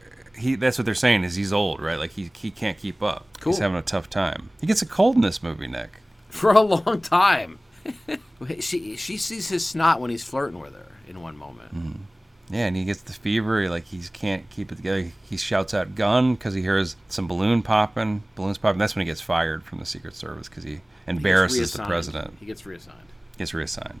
he that's what they're saying is he's old, right? Like he he can't keep up. Cool. He's having a tough time. He gets a cold in this movie, Nick. For a long time. she she sees his snot when he's flirting with her in one moment. Mm-hmm. Yeah, and he gets the fever. He, Like he can't keep it together. He shouts out "gun" because he hears some balloon popping. Balloons popping. That's when he gets fired from the Secret Service because he He embarrasses the president. He gets reassigned. Gets reassigned.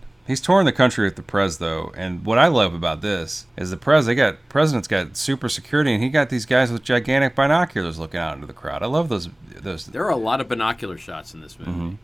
He's touring the country with the Prez though, and what I love about this is the Prez. They got president's got super security, and he got these guys with gigantic binoculars looking out into the crowd. I love those. Those. There are a lot of binocular shots in this movie. Mm-hmm.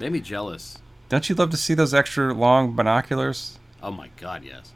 Made me jealous. Don't you love to see those extra long binoculars? Oh my god, yes.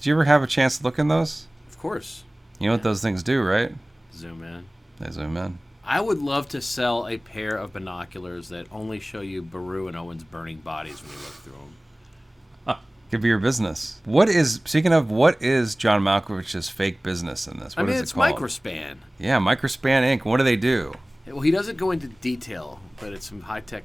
Did you ever have a chance to look in those? Of course. You know what those things do, right? Zoom in. They zoom in. I would love to sell a pair of binoculars that only show you Beru and Owen's burning bodies when you look through them. Could be your business. What is speaking of what is John Malkovich's fake business in this? I mean, is it's it called? Microspan. Yeah, Microspan Inc. What do they do? Well, he doesn't go into detail, but it's some high tech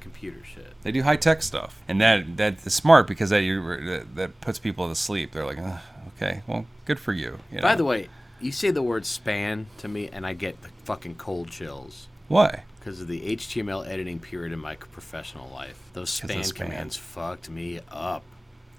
computer shit. They do high tech stuff, and that that's smart because that you that, that puts people to sleep. They're like, "Ugh, okay, well, good for you. you By know? the way, you say the word span to me, and I get the fucking cold chills why? because of the HTML editing period in my professional life. Those span span. commands fucked me up.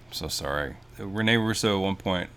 I'm so sorry. Rene Russo at one point,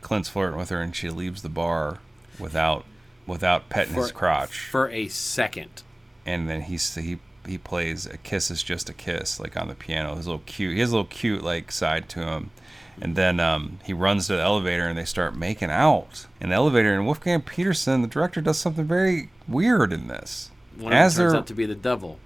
Clint's flirting with her, and she leaves the bar without without petting his crotch. For a second. and then he's he he plays a kiss is just a kiss like on the piano his little cute he has a little cute like side to him and then um, he runs to the elevator and they start making out in the elevator and wolfgang petersen the director does something very weird in this One as turns they're out to be the devil.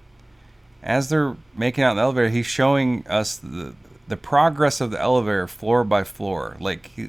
as they're making out in the elevator he's showing us the the progress of the elevator floor by floor like he,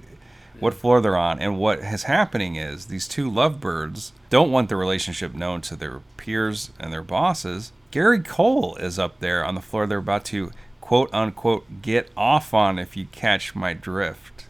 what floor they're on. And what is happening is these two lovebirds don't want the relationship known to their peers and their bosses. Gary cole is up there on the floor they're about to quote unquote get off on if you catch my drift.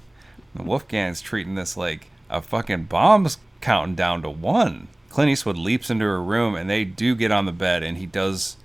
And wolfgang's treating this like a fucking bomb's counting down to one. Clint eastwood leaps into her room and they do get on the bed and he does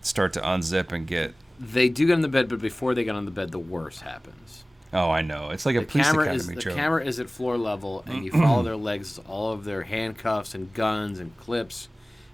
start to unzip and get They do get on the bed, but before they get on the bed, the worst happens. Oh i know it's like a The police camera academy is the camera is at floor level, and you follow their legs. All of their handcuffs and guns and clips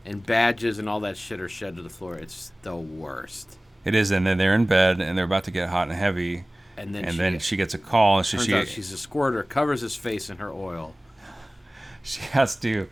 and badges and all that shit are shed to the floor. It's the worst. it is and then they're in bed and they're about to get hot and heavy And then and she then gets- she gets a call and she she, she's a squirter. Covers his face in her oil. she has to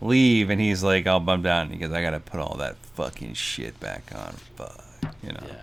leave and he's like all bummed out and he goes i gotta put all that fucking shit back on fuck you know Yeah.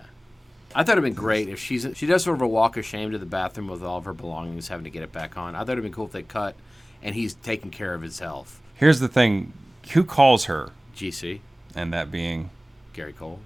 I thought it'd been great if she's she does sort of a walk of shame to the bathroom with all of her belongings, having to get it back on. I thought it'd been cool if they cut, and he's taking care of his health. here's the thing who calls her GC and that being Gary Cole.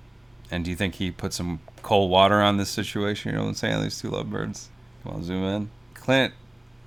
and do you think he put some cold water on this situation you know what i'm saying these two lovebirds come on zoom in clint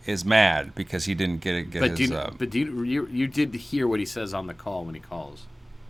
is mad because he didn't get it get But his do you, uh, but do you, you you did hear what he says on the call when he calls?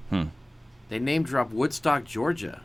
Hmm. They name drop Woodstock, Georgia.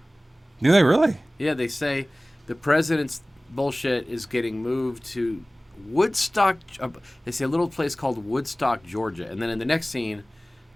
Do they really Yeah, they say the president's bullshit is getting moved to Woodstock. uh, They say a little place called Woodstock, Georgia, and then in the next scene,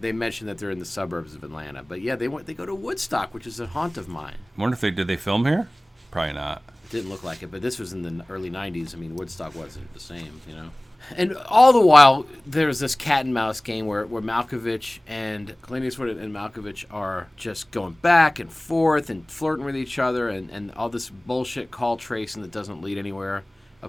they mention that they're in the suburbs of Atlanta. But yeah, they went. They go to Woodstock, which is a haunt of mine. I wonder if they did they film here probably not It didn't look like it, but this was in the early '90s. I mean, Woodstock wasn't the same, you know. And all the while, there's this cat and mouse game where, where Malkovich and Clint Eastwood and Malkovich are just going back and forth and flirting with each other and, and all this bullshit call tracing that doesn't lead anywhere. A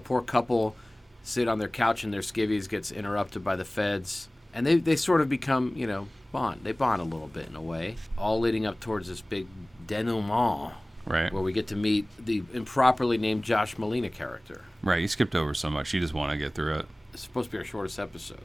poor couple sit on their couch in their skivvies gets interrupted by the feds. And they, they sort of become, you know, bond. They bond a little bit in a way. All leading up towards this big denouement Right. where we get to meet the improperly named Josh Malina character. Right. You skipped over so much. You just want to get through it. It's supposed to be our shortest episode.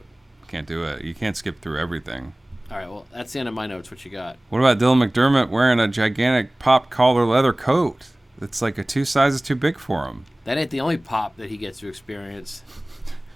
Can't do it. You can't skip through everything. All right, well, that's the end of my notes. What you got? What about Dylan McDermott wearing a gigantic pop collar leather coat? That's like a two sizes too big for him. That ain't the only pop that he gets to experience.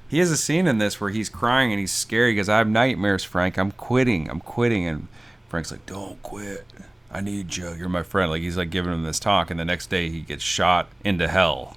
He has a scene in this where he's crying and he's scared. He goes, I have nightmares, Frank. I'm quitting. I'm quitting. And Frank's like, Don't quit. I need you. You're my friend. Like he's like giving him this talk, and the next day he gets shot into hell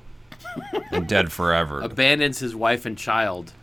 and dead forever. Abandons his wife and child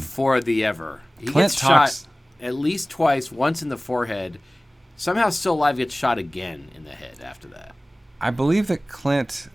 for the ever. He Mm-hmm. Clint gets talks- shot at least twice, once in the forehead. Somehow, still alive, gets shot again in the head after that. I believe that Clint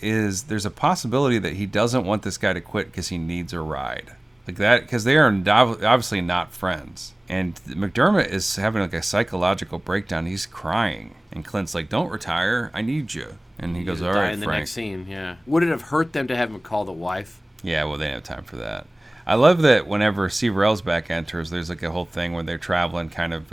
is there's a possibility that he doesn't want this guy to quit because he needs a ride like that because they are obviously not friends and McDermott is having like a psychological breakdown he's crying and Clint's like don't retire I need you and he goes He'll all die right in the Frank next scene, yeah. Would it have hurt them to have him call the wife? yeah well they didn't have time for that I love that whenever Steve Railsback enters there's like a whole thing where they're traveling kind of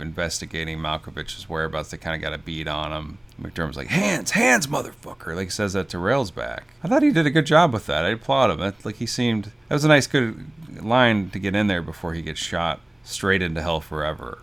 investigating Malkovich's whereabouts they kind of got a beat on him McDermott's like, hands, hands, motherfucker. Like, he says that to Railsback. I thought he did a good job with that. I applaud him. That, like, he seemed, that was a nice, good line to get in there before he gets shot straight into hell forever.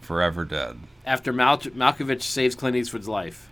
Forever dead. After Mal- Malkovich saves Clint Eastwood's life.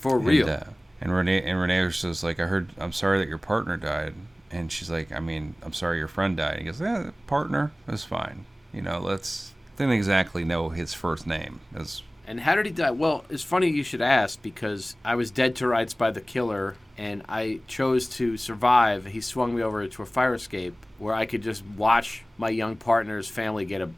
For real. And, uh, and Rene, and Rene was just like, I heard, I'm sorry that your partner died. And she's like, I mean, I'm sorry your friend died. he goes, yeah, partner, that's fine. You know, let's, didn't exactly know his first name. As And how did he die? Well, it's funny you should ask because I was dead to rights by the killer and I chose to survive. He swung me over to a fire escape where I could just watch my young partner's family get a,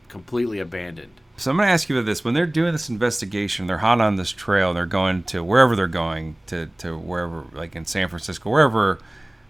completely abandoned. So I'm going to ask you about this. When they're doing this investigation, they're hot on this trail. They're going to wherever they're going to, to wherever, like in San Francisco, wherever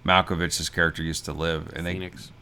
Malkovich's character used to live. And they, Phoenix.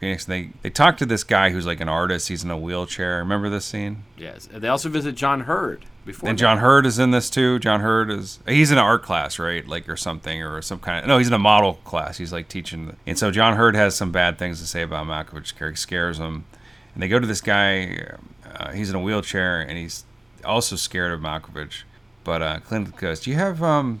Phoenix. They they talk to this guy who's like an artist. He's in a wheelchair. Remember this scene? Yes. And they also visit John Heard before. And that. John Heard is in this too. John Heard is he's in an art class, right? Like or something or some kind of no, he's in a model class. He's like teaching. And so John Heard has some bad things to say about Malkovich's character. He scares him. And they go to this guy. Uh, he's in a wheelchair and he's also scared of Malkovich. But uh, Clint goes, "Do you have um,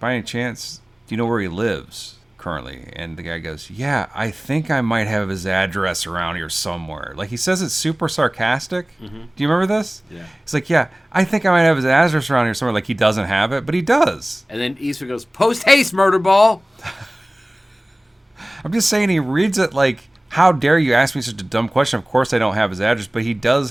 by any chance? Do you know where he lives?" currently and the guy goes yeah i think i might have his address around here somewhere like he says it's super sarcastic do you remember this Yeah. He's like, yeah, I think I might have his address around here somewhere. Like he doesn't have it, but he does. And then Eastwood goes, Post haste, murder ball. I'm just saying he reads it like, how dare you ask me such a dumb question? Of course I don't have his address, but he does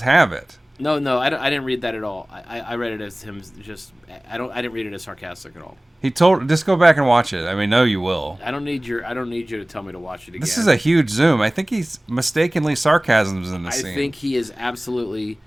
have it. No, no, I, don't- I didn't read that at all. I, I, I read it as him just. I don't. I didn't read it as sarcastic at all. He told, just go back and watch it. I mean, no, you will. I don't need your. I don't need you to tell me to watch it again. This is a huge zoom. I think he's mistakenly sarcasms in the scene. I think he is absolutely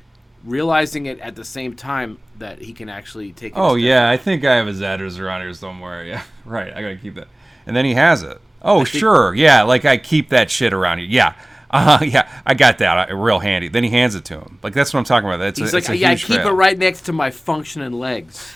realizing it at the same time that he can actually take. it Oh yeah, I think I have his address around here somewhere. Yeah, right. I gotta keep that. And then he has it. Oh think- sure, yeah. Like I keep that shit around here. Yeah, uh, yeah. I got that. Uh, real handy. Then he hands it to him. Like that's what I'm talking about. That's He's a, like, it's a yeah, I keep trail." it right next to my functioning legs.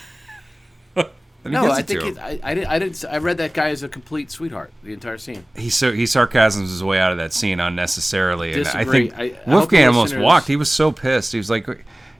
No, I think it, I, I didn't. I didn't. I read that guy as a complete sweetheart the entire scene. he so he sarcasms his way out of that scene unnecessarily, and I think I- I Wolfgang almost walked. He was so pissed. He was like, "I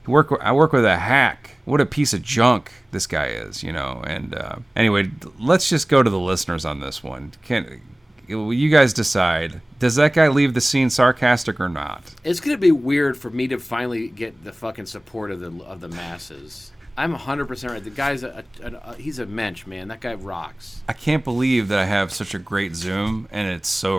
"Work, I work with a hack. What a piece of junk this guy is," you know. And uh, anyway, let's just go to the listeners on this one. Can you guys decide? Does that guy leave the scene sarcastic or not? It's gonna be weird for me to finally get the fucking support of the of the masses. I'm 100 percent right. The guy's a, a, a he's a mensch, man. That guy rocks. I can't believe that I have such a great zoom and it's so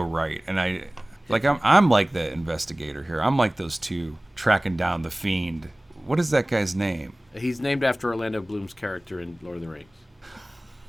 right. And I like I'm I'm like the investigator here. I'm like those two tracking down the fiend. What is that guy's name? He's named after Orlando Bloom's character in Lord of the Rings.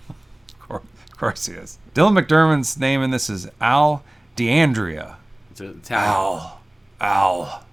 Of course, of course he is. Dylan McDermott's name in this is Al DeAndrea. It's a Italian. Al. Al.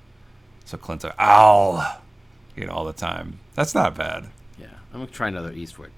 So Clint's like, Al. You know, all the time. That's not bad. Yeah, I'm gonna try another Eastwood.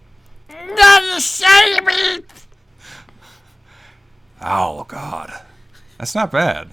Ow, God. That's not bad.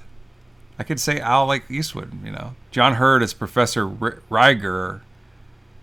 I could say Al like Eastwood. You know, John Heard is Professor R- Riger.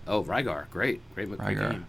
Oh, Rygar, great, great, great Rygar. game.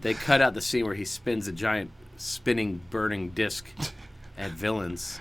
they cut out the scene where he spins a giant spinning burning disc at villains.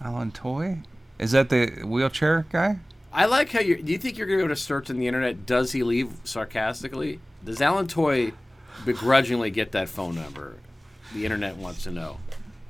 Alan Toy. Is that the wheelchair guy? I like how you. Do you think you're gonna go to search in the internet? Does he leave sarcastically? Does Alan Toy begrudgingly get that phone number? The internet wants to know.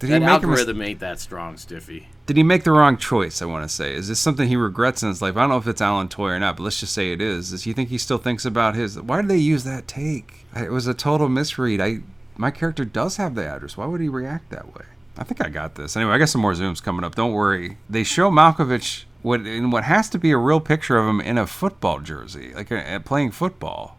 Did that he make a mis- ain't that strong, Stiffy. Did he make the wrong choice? I want to say. Is this something he regrets in his life? I don't know if it's Alan Toy or not, but let's just say it is. Does he think he still thinks about his? Why did they use that take? It was a total misread. I my character does have the address. Why would he react that way? I think I got this. Anyway, I got some more zooms coming up. Don't worry. They show Malkovich what in what has to be a real picture of him in a football jersey, like uh, playing football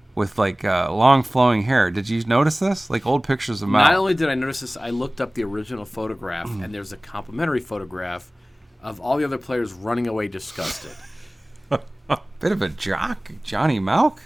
with like uh, long flowing hair. Did you notice this? Like old pictures of Mal. Not only did I notice this, I looked up the original photograph, Mm. and there's a complimentary photograph of all the other players running away disgusted. Bit of a jock, Johnny Malk.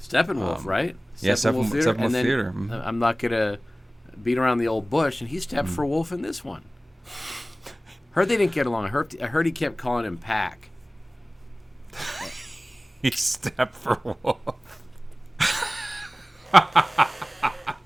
Steppenwolf, right? Um, yeah, Steppen- Steppenwolf and then, Theater, uh, I'm not gonna beat around the old bush, and he stepped Mm. for Wolf in this one. heard they didn't get along. I heard, I heard he kept calling him Pack. He stepped for wolf.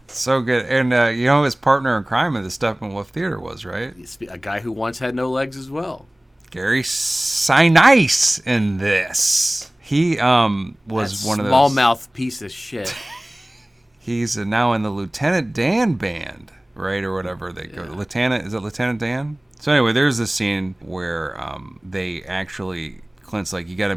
So good, and uh, you know his partner in crime in the Steppenwolf Theater was right. A guy who once had no legs as well. Gary Sinise in this. He um was That one of those. small mouth piece of shit. He's now in the Lieutenant Dan band, right, or whatever they go. Lieutenant is it Lieutenant Dan? So anyway, there's this scene where um, they actually Clint's like, you got to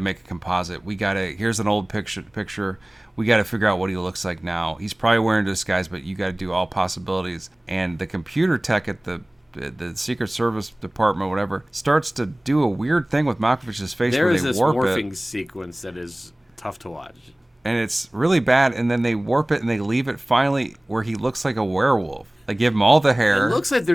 make a composite. We got to. Here's an old picture. Picture. We got to figure out what he looks like now. He's probably wearing a disguise, but you got to do all possibilities. And the computer tech at the the Secret Service department, whatever, starts to do a weird thing with Malkovich's face there is this warp morphing it sequence that is tough to watch. and it's really bad. And then they warp it and they leave it finally where he looks like a werewolf. They give him all the hair, It looks like they're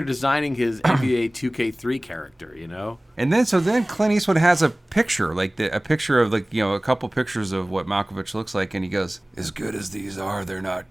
designing his NBA 2K3 character, you know? and then so then Clint Eastwood has a picture, like the, a picture of like you know a couple pictures of what Malkovich looks like, and he goes, "As good as these are, they're not,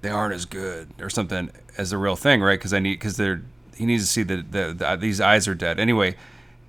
they aren't as good," or something as the real thing, right? Because I need because they're he needs to see that the, the, these eyes are dead. Anyway,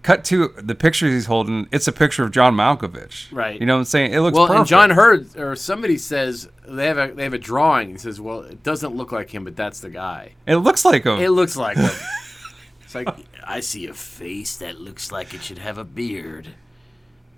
cut to the picture he's holding. It's a picture of John Malkovich, Right. You know what I'm saying? It looks Well, perfect. and John Heard or somebody says they have a they have a drawing. He says, "Well, it doesn't look like him, but that's the guy. It looks like him. It looks like him." it's like I see a face that looks like it should have a beard.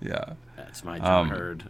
yeah. That's my John Um, Heard.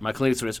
My Eastwood is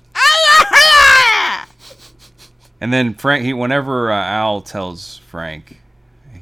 And then Frank, he whenever uh, Al tells Frank,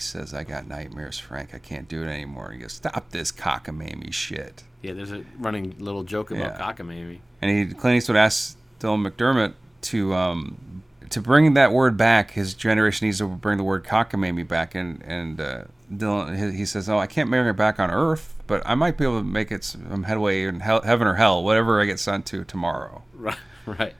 says, "I got nightmares, Frank. I can't do it anymore." He goes, "Stop this cockamamie shit." yeah. There's a running little joke about Yeah. cockamamie. And he Clint Eastwood asks Dylan McDermott to um, to bring that word back. His generation needs to bring the word cockamamie back. And and uh, Dylan he, he says, "Oh, I can't bring it back on Earth, but I might be able to make it some headway in hell, heaven or hell, whatever I get sent to tomorrow. Right, right,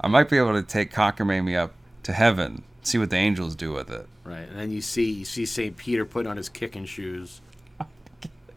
I might be able to take cockamamie up to heaven, see what the angels do with it." Right. And then you see you see Saint Peter putting on his kicking shoes.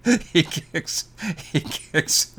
he kicks he kicks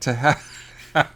to have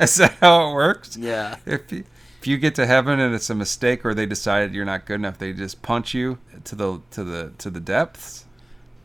is that how it works Yeah. if you, if you get to heaven and it's a mistake or they decided you're not good enough they just punch you to the to the to the depths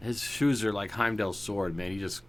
His shoes are like Heimdall's sword, man. He just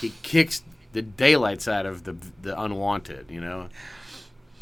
he kicks the daylights out of the the unwanted, you know.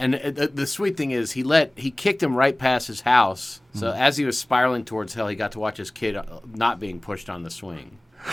And the, the sweet thing is, he let he kicked him right past his house. So Hmm. as he was spiraling towards hell, he got to watch his kid uh, not being pushed on the swing.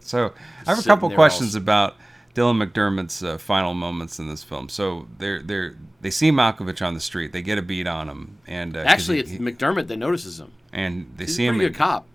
so i have a couple questions all- about dylan mcdermott's uh, final moments in this film so they're they're they see malkovich on the street they get a beat on him and uh, Actually, he- it's he- McDermott that notices him. and they He's see a him good cop.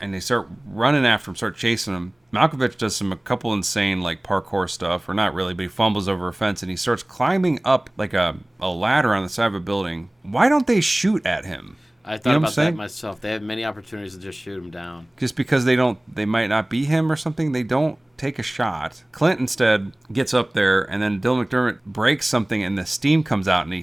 And they start running after him, start chasing him. Malkovich does some a couple insane like parkour stuff, or not really, but he fumbles over a fence and he starts climbing up like a, a ladder on the side of a building. Why don't they shoot at him? I thought know about that myself. They have many opportunities to just shoot him down. Just because they don't, they might not be him or something. They don't take a shot. Clint instead gets up there, and then Dylan McDermott breaks something, and the steam comes out, and he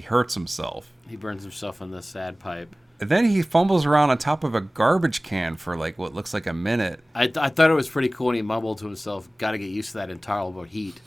hurts himself. He burns himself in the sad pipe. Then he fumbles around on top of a garbage can for like what looks like a minute. I, th- I thought it was pretty cool, and he mumbled to himself, "Got to get used to that intolerable heat."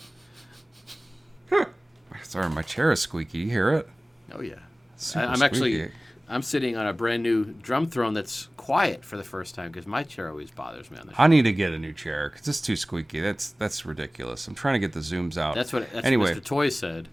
Sorry, my chair is squeaky. You hear it? Oh yeah. Super I, am actually. I'm sitting on a brand new drum throne that's quiet for the first time because my chair always bothers me on the show. I need to get a new chair because it's too squeaky. That's that's ridiculous. I'm trying to get the zooms out. That's what that's anyway, what Mr. Toy said.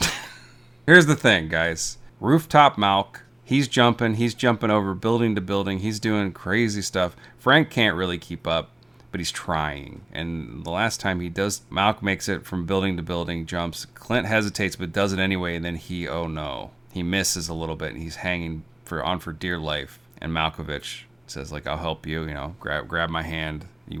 Here's the thing, guys. Rooftop Malk. He's jumping. He's jumping over building to building. He's doing crazy stuff. Frank can't really keep up, but he's trying. And the last time he does, Malk makes it from building to building, jumps. Clint hesitates, but does it anyway. And then he, oh no, he misses a little bit, and he's hanging for on for dear life. And Malkovich says, like, I'll help you. You know, grab grab my hand. You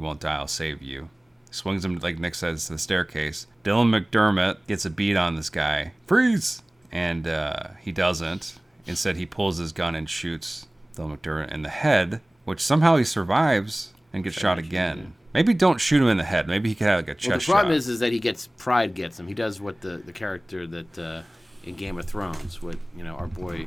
won't die. I'll save you swings him like Nick says to the staircase. Dylan McDermott gets a beat on this guy. Freeze! And uh, he doesn't. Instead, he pulls his gun and shoots Dylan McDermott in the head, which somehow he survives and gets shot again. Maybe don't shoot him in the head. Maybe he could have like a chest Well, the problem shot. is, is that he gets pride gets him. He does what the the character that uh, in Game of Thrones, what you know, our boy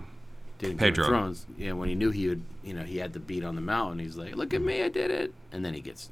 did in Pedro. Game of Thrones. Yeah, when he knew he would, you know, he had the beat on the mountain. He's like, "Look at me, I did it," and then he gets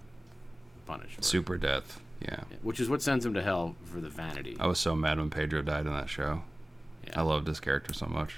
punished. For it, Super death. Yeah. which is what sends him to hell for the vanity. I was so mad when Pedro died in that show. Yeah. I loved his character so much.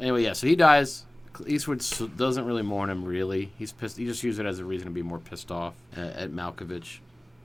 Anyway, yeah, so he dies. Eastwood doesn't really mourn him. Really, he's pissed. He just used it as a reason to be more pissed off uh, at Malkovich.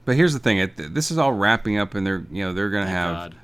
But here's the thing: it, this is all wrapping up, and they're you know they're gonna Thank have God.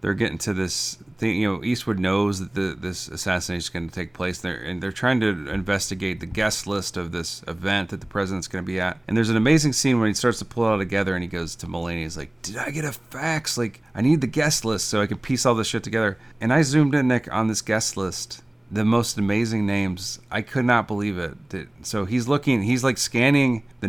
They're getting to this thing. You know, Eastwood knows that the, this assassination is going to take place. They're and they're trying to investigate the guest list of this event that the president's going to be at. And there's an amazing scene when he starts to pull it all together, and he goes to Mulaney. He's like, "Did I get a fax? Like, I need the guest list so I can piece all this shit together." And I zoomed in, Nick, on this guest list. The most amazing names. I could not believe it. So he's looking. He's like scanning the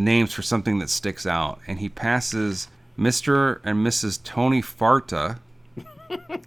names for something that sticks out, and he passes Mr. and Mrs. Tony Farta.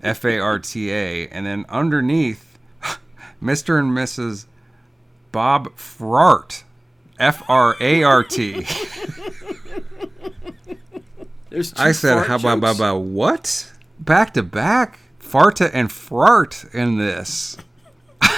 F A R T A, and then underneath, Mr. and Mrs. Bob Frart, F R A R T. I said, how about, jokes. about what? Back to back, Farta and Frart in this.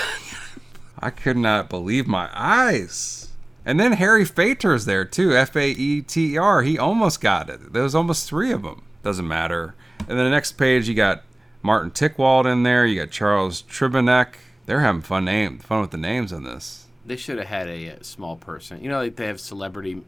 I could not believe my eyes. And then Harry Fater's there too, F A E T R. He almost got it. There was almost three of them. Doesn't matter. And then the next page, you got Martin Tickwald in there. You got Charles Tribanek. They're having fun name, fun with the names on this. They should have had a, uh small person. You know, like they have celebrity,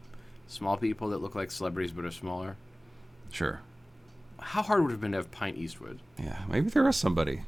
small people that look like celebrities but are smaller. Sure. How hard would it have been to have Pint Eastwood? Yeah, maybe there is somebody.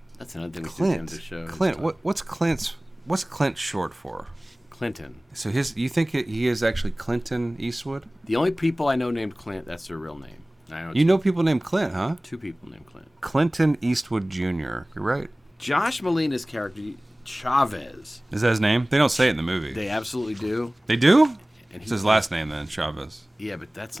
That's another thing Clint. to show. Clint. What, what's Clint's? What's Clint short for? Clinton. So his, you think he is actually Clinton Eastwood? The only people I know named Clint, that's their real name. Know You know people named Clint, huh? two people named Clint. Clinton Eastwood Jr. You're right. Josh Malina's character, Chavez. Is that his name? They don't say it in the movie. They, absolutely do. They do? And It's his last name then, Chavez. Yeah, but that's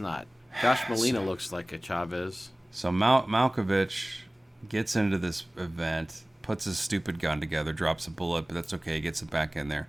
not. Josh Malina looks like a Chavez. So Mal- Malkovich gets into this event, puts his stupid gun together, drops a bullet, but that's okay. He gets it back in there,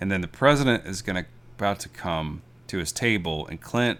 and then the president is gonna about to come to his table, and Clint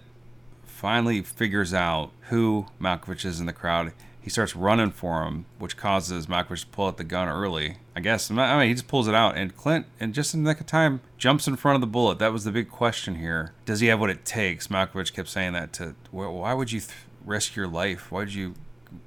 finally figures out who Malkovich is in the crowd. He starts running for him, which causes Malkovich to pull out the gun early. I guess. I mean, he just pulls it out, and Clint, and just in the nick of time, jumps in front of the bullet. That was the big question here. Does he have what it takes? Malkovich kept saying that to. Why would you th- risk your life? Why would you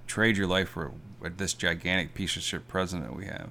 trade your life for this gigantic piece of shit president we have?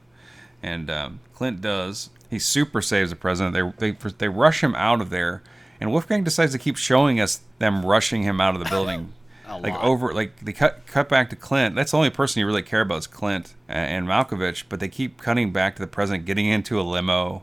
And um, Clint does. He super saves the president. They, they they rush him out of there, and Wolfgang decides to keep showing us them rushing him out of the building. Like lot. over, like they cut cut back to Clint. That's the only person you really care about is Clint and Malkovich. But they keep cutting back to the president getting into a limo,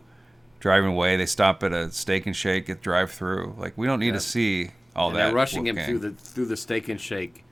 driving away. They stop at a Steak and Shake at drive through. Like we don't need to see all And that. they're rushing him through the through the steak and shake.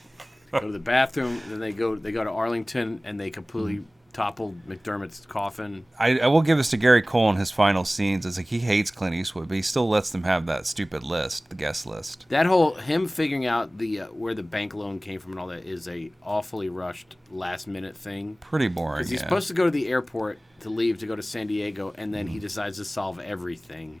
go to the bathroom, then they go they go to Arlington and they completely mm-hmm. Topple McDermott's coffin. I, I will give this to Gary Cole in his final scenes. It's like he hates Clint Eastwood, but he still lets them have that stupid list, the guest list. That whole him figuring out the uh, where the bank loan came from and all that is a awfully rushed last minute thing. Pretty boring. Because he's yeah. supposed to go to the airport to leave to go to San Diego, and then he decides to solve everything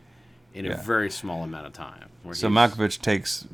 in a Mm-hmm. Very small amount of time. where So Malkovich takes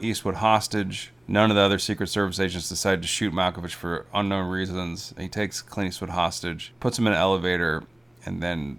Eastwood hostage. None of the other Secret Service agents decide to shoot Malkovich for unknown reasons. He takes Clint Eastwood hostage, puts him in an elevator, and then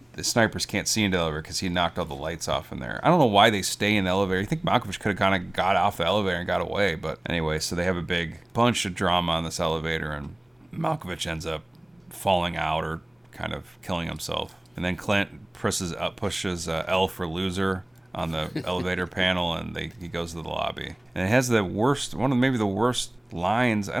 the snipers can't see into the elevator because he knocked all the lights off in there. I don't know why they stay in the elevator. You think Malkovich could have kind of got off the elevator and got away, but anyway, so they have a big bunch of drama on this elevator, and Malkovich ends up falling out or kind of killing himself. And then Clint pushes up pushes uh, L for loser on the elevator panel, and they he goes to the lobby. And it has the worst one of maybe the worst lines. I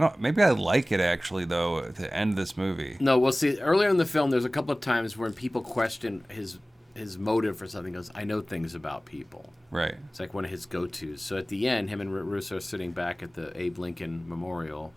don't maybe I like it actually though To end this movie. No, well, see, earlier in the film, there's a couple of times when people question his his motive for something. He Goes, I know things about people. Right. It's like one of his go-tos. So at the end, him and R- Russo are sitting back at the Abe Lincoln Memorial,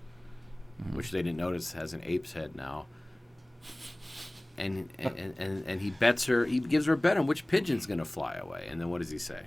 mm-hmm. which they didn't notice has an ape's head now. And and, and and he bets her. He gives her a bet on which pigeon's gonna fly away. And then what does he say?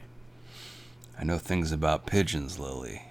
I know things about pigeons, Lily.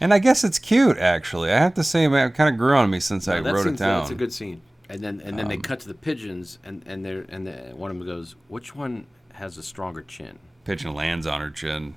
And I guess it's cute, actually. I have to say, man, it kind of grew on me since I No, that wrote it down. Um, That's a good scene. And then and then they cut to the pigeons, and and they and the, one of them goes, "Which one has a stronger chin?" Pigeon lands on her chin,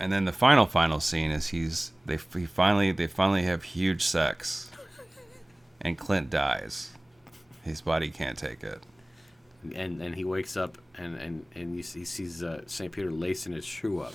and then the final, final scene is he's they he finally they finally have huge sex, and Clint dies. His body can't take it. And and he wakes up and and and he sees uh, Saint Peter lacing his shoe up.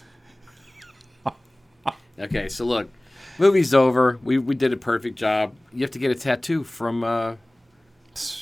okay, so look, movie's over. We we did a perfect job. You have to get a tattoo from uh,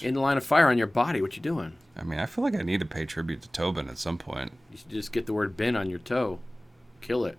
in the line of fire on your body. What you doing? I mean, I feel like I need to pay tribute to Tobin at some point. You should just get the word "bin" on your toe. Kill it.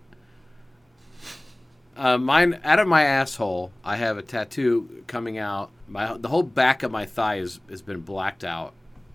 Uh, mine out of my asshole. I have a tattoo coming out. My the whole back of my thigh is has been blacked out.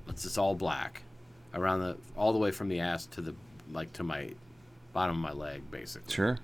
It's just all black, around the all the way from the ass to the like to my bottom of my leg, basically. Sure.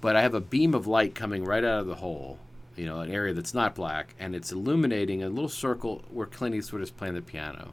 But I have a beam of light coming right out of the hole. You know, an area that's not black, and it's illuminating a little circle where Clint Eastwood is playing the piano.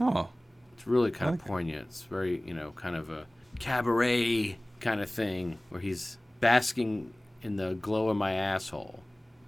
Oh, It's really kind like of it. poignant. It's very, you know, kind of a cabaret kind of thing where he's basking in the glow of my asshole,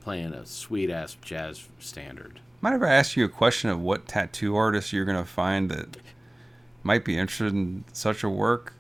playing a sweet ass jazz standard. might I ever ask you a question of what tattoo artist you're gonna find that might be interested in such a work?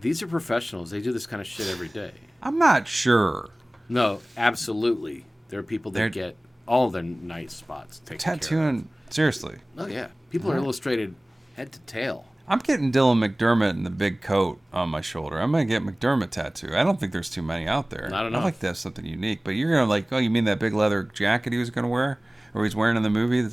These are professionals. They do this kind of shit every day. I'm not sure. No, absolutely. There are people that They're- get all their nice spots taken care of. Tattooing, seriously. Oh yeah, people are illustrated head to tail. I'm getting Dylan McDermott in the big coat on my shoulder. I'm gonna get McDermott tattoo. I don't think there's too many out there. Not I like to have something unique. But you're gonna like, oh, you mean that big leather jacket he was gonna wear, or he's wearing in the movie?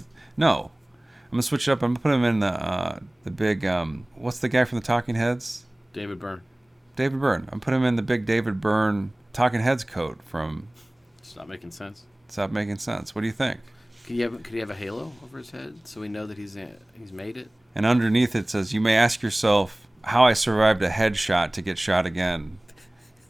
No, I'm gonna switch it up. I'm gonna put him in the uh, the big. Um, what's the guy from the Talking Heads? David Byrne. David Byrne. I'm putting him in the big David Byrne Talking Heads coat from. It's not making sense. Stop making sense. What do you think? Could he have could he have a halo over his head so we know that he's he's made it? And underneath it says, "You may ask yourself how I survived a headshot to get shot again,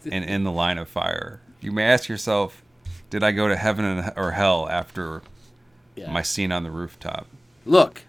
and in the line of fire. You may ask yourself, did I go to heaven or hell after Yeah. my scene on the rooftop?" Look,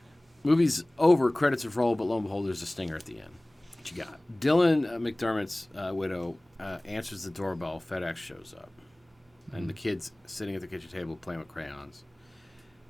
movie's over, credits have rolled, but lo and behold, there's a stinger at the end. What you got? Dylan uh, McDermott's uh, widow uh, answers the doorbell. FedEx shows up, and the kid's sitting at the kitchen table playing with crayons.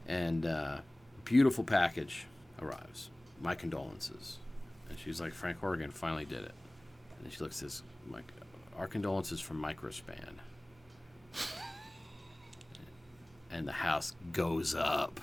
And uh, beautiful package arrives. My condolences. And she's like, Frank Horrigan finally did it. And she looks at this, like, our condolences from Microspan. and the house goes up.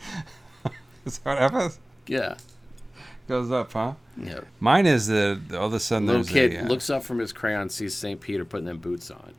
Is that what happens? Yeah. Goes up, huh? Yeah. Mine is that all of a sudden Little kid a, uh, looks up from his crayon, sees St. Peter putting them boots on.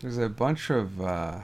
there's a bunch of uh,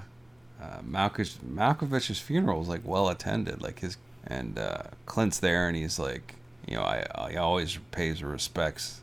uh, Malkovich, Malkovich's funerals like well attended, like his and uh, Clint's there, and he's like, you know, I, I always pays respects.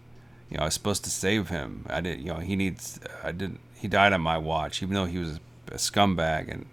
You know, I was supposed to save him. I didn't. You know, he needs. I didn't. He died on my watch, even though he was a scumbag, and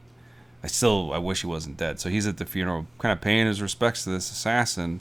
I still I wish he wasn't dead. So he's at the funeral, kind of paying his respects to this assassin,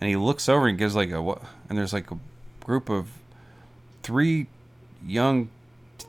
and he looks over and gives like a what? And there's like a group of three young,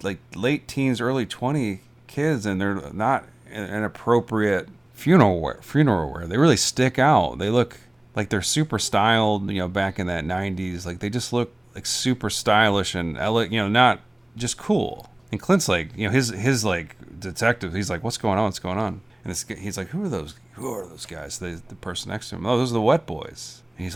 like late teens, early twenty kids, and they're not an appropriate funeral wear. Funeral wear. They really stick out. They look like they're super styled. You know, back in that '90s, like they just look like super stylish and you know, not just cool. And Clint's like, you know, his his like detective. He's like, "What's going on? What's going on?" And this, he's like, "Who are those? Who are those guys?" The the person next to him. Oh, those are the Wet Boys. And he's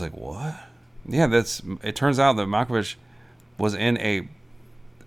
like, "What?" Yeah, that's. It turns out that Malkovich was in a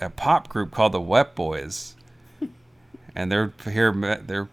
a pop group called the Wet Boys, and they're here. They're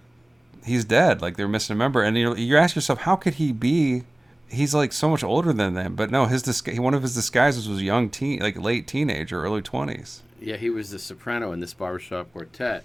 he's dead. Like they're missing a member, and you you ask yourself, how could he be? He's like so much older than them, but no, his disgu- one of his disguises was young teen, like late teenager, early twenties. Yeah, he was the soprano in this barbershop quartet.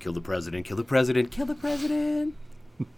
Kill the president, kill the president, kill the president.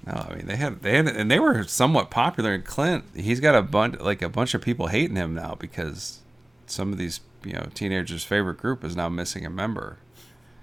No, I mean they had they had and they were somewhat popular. And Clint, he's got a bunch like a bunch of people hating him now because some of these you know teenagers' favorite group is now missing a member.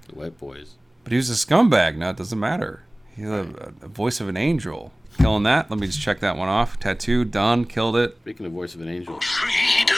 The white boys. But he was a scumbag. Now it doesn't matter. He's a, a voice of an angel. Killing that. Let me just check that one off. Tattoo done. Killed it. Speaking of voice of an angel. Freedom.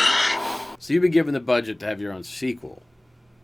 So you've been given the budget to have your own sequel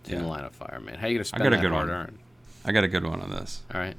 to In Yeah. the Line of Fire, man. How you gonna spend I got a good hard one. earned? I got a good one on this. All right.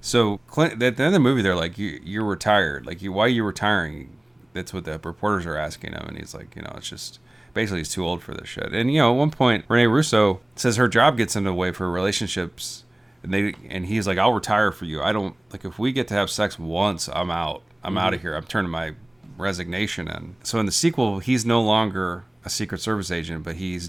So Clint, at the end of the movie, they're like, "You you're retired. Like, you why are you retiring?" That's what the reporters are asking him, and he's like, "You know, it's just basically he's too old for this shit." And you know, at one point, Rene Russo says her job gets in the way for relationships, and they and he's like, "I'll retire for you. I don't like if we get to have sex once, I'm out. I'm mm-hmm. out of here. I'm turning my resignation in." So in the sequel, he's no longer a Secret Service agent, but he's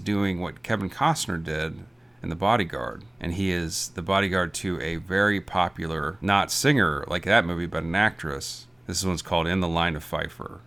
doing what Kevin Costner did in The Bodyguard. And he is the bodyguard to a very popular, not singer like that movie, but an actress. This one's called In the Line of Pfeiffer.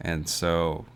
And so,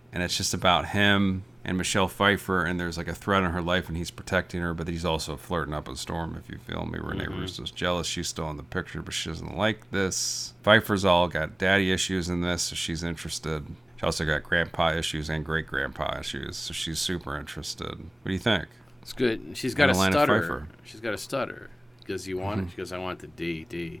and it's just about him and Michelle Pfeiffer, and there's like a threat on her life, and he's protecting her, but he's also flirting up a storm, if you feel me. Rene mm-hmm. Russo's jealous. She's still in the picture, but she doesn't like this. Pfeiffer's all got daddy issues in this, so she's interested. She also got grandpa issues and great grandpa issues, so she's super interested. What do you think? It's good. She's got a stutter. Pfeiffer. She's got a stutter. Because you want it? Mm-hmm. She goes, I want the D, D.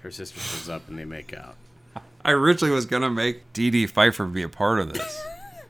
Her sister shows up and they make out. I originally was gonna make Dedee Pfeiffer be a part of this,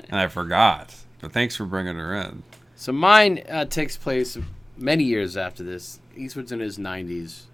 and I forgot. But thanks for bringing her in. So mine uh, takes place many years after this. Eastwood's in his 90s,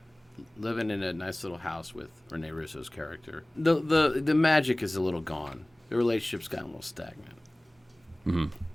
living in a nice little house with Rene Russo's character. The the the magic is a little gone. The relationship's gotten a little stagnant.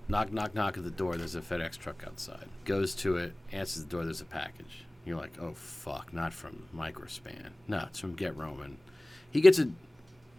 Knock knock knock at the door. There's a FedEx truck outside. Goes to it, answers the door. There's a package. You're like, oh fuck, not from Microspan. No, it's from Get Roman. He gets a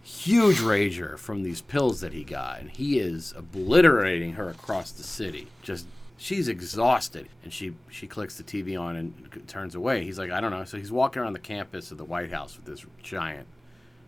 huge rager from these pills that he got, and he is obliterating her across the city. Just she's exhausted, and she she clicks the TV on and turns away. He's like, I don't know. So he's walking around the campus of the White House with this giant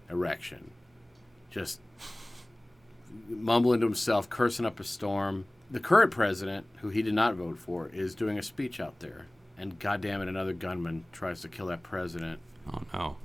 erection, just mumbling to himself, cursing up a storm. The current president, who he did not vote for, is doing a speech out there, and goddamn it, another gunman tries to kill that president, Oh no!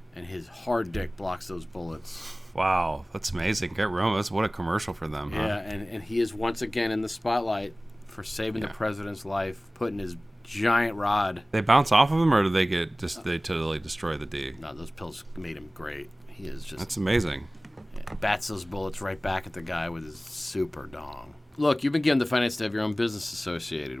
And his hard dick blocks those bullets. Wow, that's amazing. Get Rome. That's what a commercial for them. Yeah, Huh? and, and he is once again in the spotlight for saving Yeah. the president's life, putting his giant rod. They bounce off of him, or do they get just they totally destroy the D? No, those pills made him great. He is just That's amazing. yeah, bats those bullets right back at the guy with his super dong. Look, you've been given the finance to have your own business associated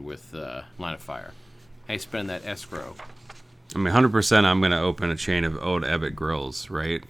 with uh, Line of Fire. How you spend that escrow? I mean, hundred percent. I'm gonna open a chain of old Ebbitt grills, right?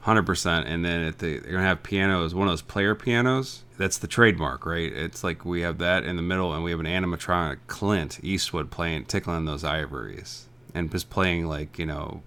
Hundred percent. And then at the, they're gonna have pianos, one of those player pianos. That's the trademark, right? It's like we have that in the middle, and we have an animatronic Clint Eastwood playing, tickling those ivories, and just playing like you know,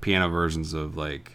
piano versions of like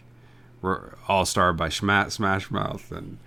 All Star by Smash Mouth, and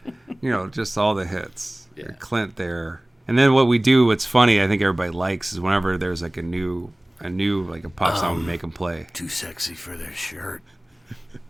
you know, just all the hits. Yeah. Clint there. And then what we do, what's funny, I think everybody likes, is whenever there's like a new, a knew like a pop song, would make him play. Too sexy for their shirt.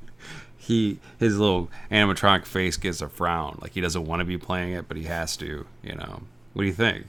He his little animatronic face gets a frown, like he doesn't want to be playing it, but he has to. You know. What do you think?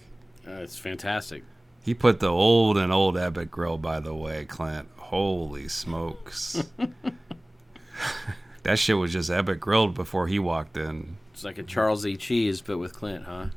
Uh, it's fantastic. He put the old and old Epic grill, by the way, Clint. Holy smokes. that shit was just Epic grilled before he walked in. It's like a Charles E. Cheese, but with Clint, huh?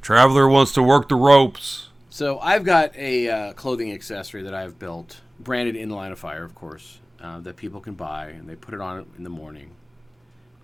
Traveler wants to work the ropes. So I've got a uh, clothing accessory that I've built, branded in the Line of Fire, of course, uh, that people can buy, and they put it on in the morning.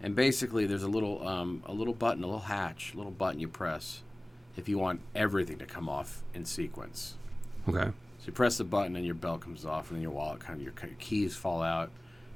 And basically, there's a little um, a little button, a little hatch, a little button you press if you want everything to come off in sequence. Okay. So you press the button, and your belt comes off, and then your wallet kind of your, your keys fall out.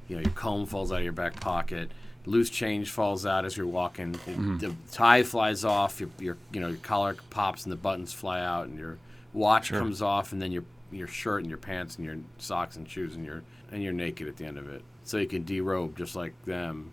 You know, your comb falls out of your back pocket. Loose change falls out as you're walking. Mm-hmm. The, the tie flies off. Your, your you know your collar pops and the buttons fly out, and your watch comes off, and then your your shirt and your pants and your socks and shoes and your and you're naked at the end of it. So you can derobe just like them,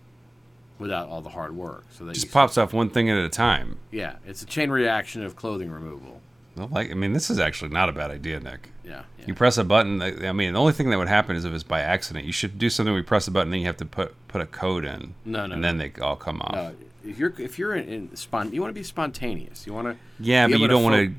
without all the hard work. So that Just pops off one thing at a time. Yeah, it's a chain reaction of clothing removal. Well, Like, I mean, this is actually not a bad idea, Nick. Yeah, yeah. You press a button. I mean, the only thing that would happen is if it's by accident. You should do something. where you press a button, then you have to put put a code in. No, no, And no. then they all come off. No, if you're if you're in, in spon- you want to be spontaneous. You want to yeah, but you don't want to.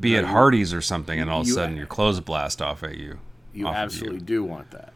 be No, at you- Hardee's or something, and all of a sudden your clothes blast off at you. You absolutely do want that.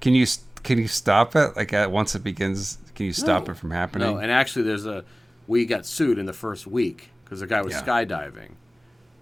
Can you can you stop it? Like at, once it begins, can you stop No. it from happening? No, and actually, there's a we got sued in the first week because the guy was Yeah. skydiving.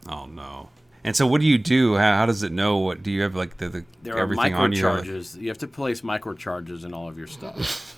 oh no. And so, what do you do? How, how does it know? What do you have like the, the There everything are on you? microcharges. You have to place microcharges in all of your stuff.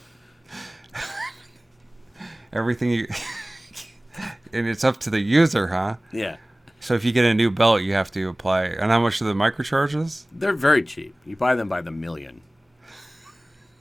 Everything you, and it's up to the user, huh? yeah, So if you get a new belt, you have to apply. And how much are the microcharges? they're very cheap. You buy them by the million.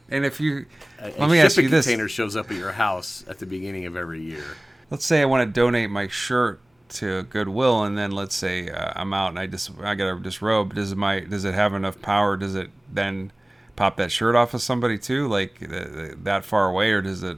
And if you, A, let a me ask you this: container shows up at your house at the beginning of every year. Let's say I want to donate my shirt to Goodwill, and then let's say uh, I'm out and I just I got to disrobe. Does my does it have enough power? Does it then pop that shirt off of somebody too, like uh, that far away, or does it?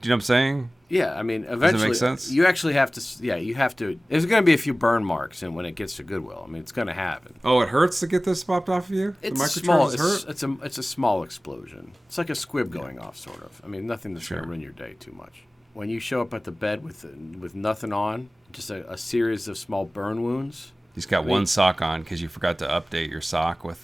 Do you know what I'm saying? Yeah, I mean, eventually, sense? you actually have to. Yeah, you have to. There's going to be a few burn marks, and when it gets to Goodwill, I mean, it's going to happen. Oh, it hurts to get this popped off of you. It's the small. It's, it's a it's a small explosion. It's like a squib going off, sort of. I mean, nothing that's Sure. going to ruin your day too much. When you show up at the bed with with nothing on, just a, a series of small burn wounds. He's got mean- one sock on because you forgot to update your sock with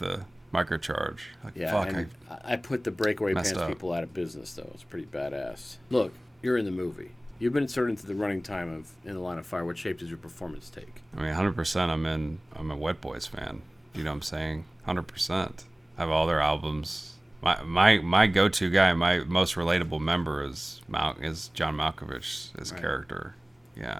the microcharge. Like, Yeah, fuck, I, I put the breakaway pants up. people out of business, though. It's pretty badass. Look, you're in the movie. You've been inserted into the running time of In the Line of Fire. What shape does your performance take? I, I mean, hundred percent. I'm in. I'm a Wet Boys fan. You know what I'm saying? Hundred percent. I have all their albums. My my my go-to guy, my most relatable member is Mal- is John Malkovich, his Right. character. Yeah,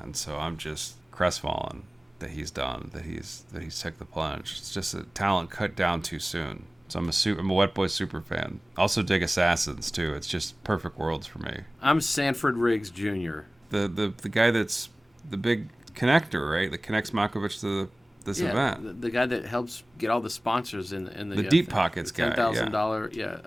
and so I'm just crestfallen that he's done, that he's that he's took the plunge. It's just a talent cut down too soon. So I'm a super, I'm a Wet Boy super fan. Also dig Assassins too. It's just perfect worlds for me. I'm Sanford Riggs Jr. The the the guy that's the big connector, right? That connects Malkovich to the, this Yeah, event. the, the guy that helps get all the sponsors in, in the, The uh, deep pockets the guy, ten yeah. thousand dollar yeah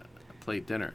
plate dinner.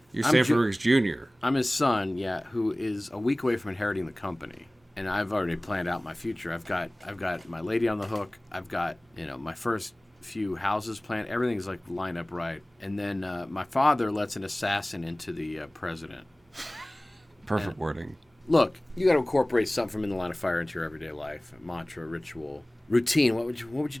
You're I'm Sanford Ju- Riggs Jr. I'm his son, yeah, who is a week away from inheriting the company, and I've already planned out my future. I've got I've got my lady on the hook. I've got you know my first few houses planned. Everything's like lined up right, and then uh, my father lets an assassin into the uh, president. Perfect wording. Look, you got to incorporate something from in the line of fire into your everyday life, mantra, ritual, routine. What would you What would you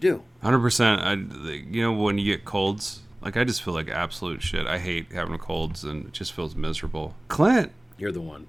do? Hundred percent. I, you know, when you get colds, like I just feel like absolute shit. I hate having colds, and it just feels miserable. Clint, You're the one.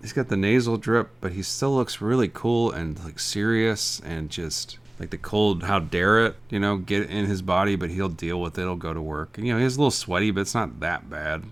he's got the nasal drip, but he still looks really cool and like serious and just like the cold. How dare it? You know, get in his body, but he'll deal with it. He'll go to work. And, you know, he's a little sweaty, but it's not that bad.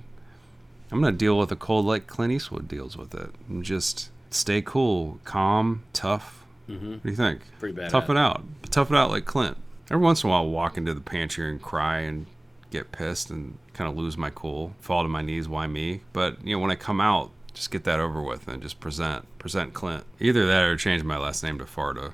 I'm gonna deal with a cold like Clint Eastwood deals with it, and just stay cool, calm, tough. Mm-hmm. What do you think? Pretty bad. Tough it out. Tough it out like Clint. Every once in a while, I'll walk into the pantry and cry and get pissed and kind of lose my cool, fall to my knees. Why me? But you know, when I come out, just get that over with and just present, present Clint. Either that or change my last name to Farta.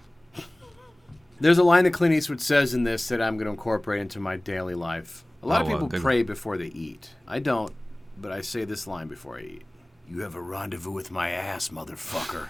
There's a line that Clint Eastwood says in this that I'm going to incorporate into my daily life. A lot of Oh, uh, people good. pray before they eat. I don't, but I say this line before I eat. You have a rendezvous with my ass, motherfucker.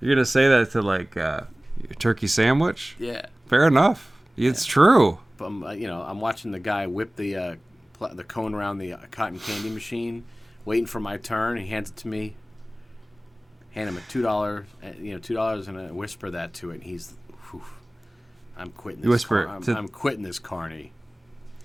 You're gonna say that to like uh, your turkey sandwich? Yeah. Fair enough. It's true. But I'm, uh, you know, I'm watching the guy whip the uh, pl- the cone around the uh, cotton candy machine, waiting for my turn. He hands it to me. Hand him a two dollar, you know, two dollars, and I whisper that to it. And he's, whew, I'm quitting. This You whisper car- I'm, to- I'm quitting this carny.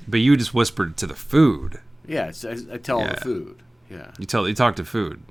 But you just whispered to the food. Yeah, it's, I, I tell Yeah. the food. Yeah. You tell you talk to food.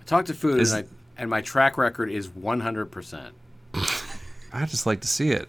I talk to food, Is- and, I, and my track record is 100%. I just like to see it.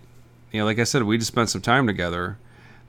You know, like I said, we just spent some time together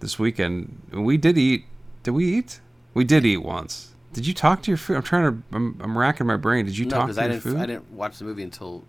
this weekend. We did eat. Did we eat? We did eat once. Did you talk to your food? I'm trying to. I'm, I'm racking my brain. Did you No, talk to I your didn't. food? I didn't watch the movie until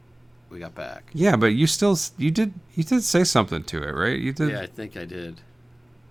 we got back. Yeah, but you still. You did. You did say something to it, right? You did. Yeah, I think I did.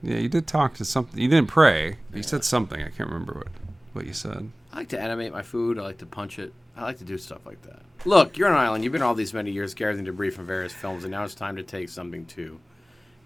Yeah, you did talk to something. You didn't pray. You said something. I can't remember what what you said. I like to animate my food. I like to punch it. I like to do stuff like that. Look, you're on an island. You've been all these many years gathering debris from various films, and now it's time to take something to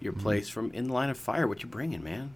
your Mm-hmm. place from In the Line of Fire. What you bringing, man?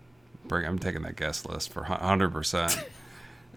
Bring. I'm taking that guest list for hundred percent.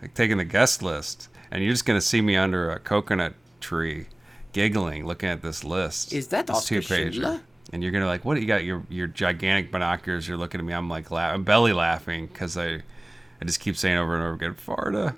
Like taking the guest list, and you're just gonna see me under a coconut tree, giggling, looking at this list. Is that This two-pager. Schindler? And you're gonna like, what? You got your your gigantic binoculars. You're looking at me. I'm like, la- I'm belly laughing because I, I just keep saying over and over again, Farta.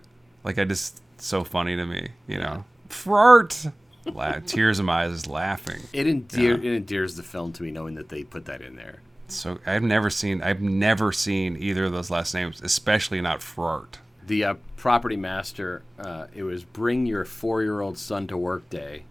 Like I just so funny to me, you know. Fart. La- tears in my eyes, laughing. It, endear, Yeah. it endears the film to me knowing that they put that in there. So I've never seen I've never seen either of those last names, especially not Frart. The uh, property master, uh, it was bring your four year old son to work day.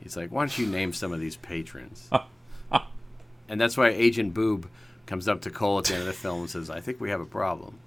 He's like, why don't you name some of these patrons? and that's why Agent Boob comes up to Cole at the end of the film and says, I think we have a problem.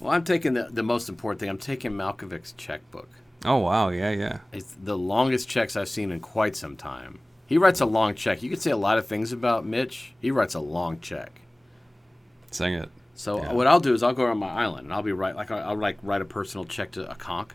Well, I'm taking the, the most important thing. I'm taking Malkovich's checkbook. Oh wow, yeah, yeah. It's the longest checks I've seen in quite some time. He writes a long check. You could say a lot of things about Mitch. He writes a long check. Sing it. So Yeah. what I'll do is I'll go around my island and I'll be right like I'll, I'll like write a personal check to a conch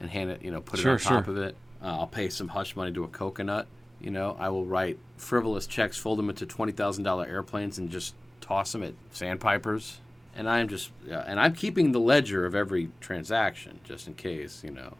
and hand it, you know, put Sure, it on top of it. Uh, I'll pay some hush money to a coconut. You know, I will write frivolous checks, fold them into twenty thousand dollar airplanes, and just toss them at sandpipers. And I'm just, yeah, and I'm keeping the ledger of every transaction just in case, you know,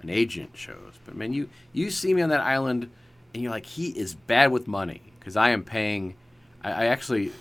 an agent shows. But man, you you see me on that island, and you're like, he is bad with money because I am paying. I, I actually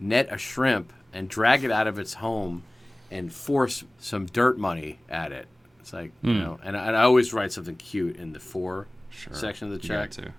net a shrimp and drag it out of its home and force some dirt money at it. It's like you Hmm. know, and, I- and I always write something cute in the for section of the You check, to.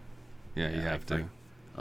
Yeah, you Yeah, have like- to.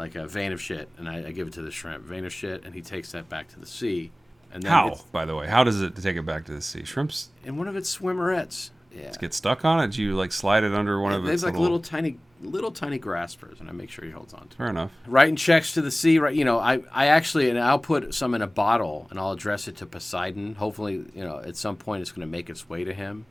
like a vein of shit, and I, I give it to the shrimp, vein of shit, and he takes that back to the sea. And then How, by the way, how does it take it back to the sea? Shrimps in one of its swimmerets. Yeah, get stuck on it. Do you like slide it under one of they its have like little? little tiny, little tiny graspers, and I make sure he holds on to. it. Fair enough. writing checks to the sea right you know i i actually and i'll put some in a bottle and i'll address it to poseidon hopefully you know at some point it's going to make its way to him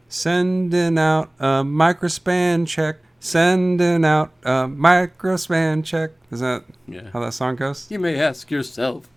Sending out a microspan check. Sending out a microspan check. Is that Yeah. how that song goes? you may ask yourself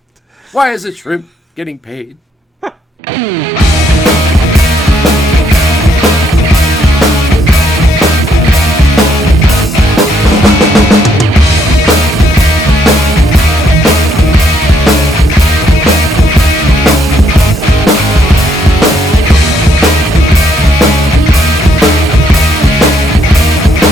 why is a shrimp getting paid.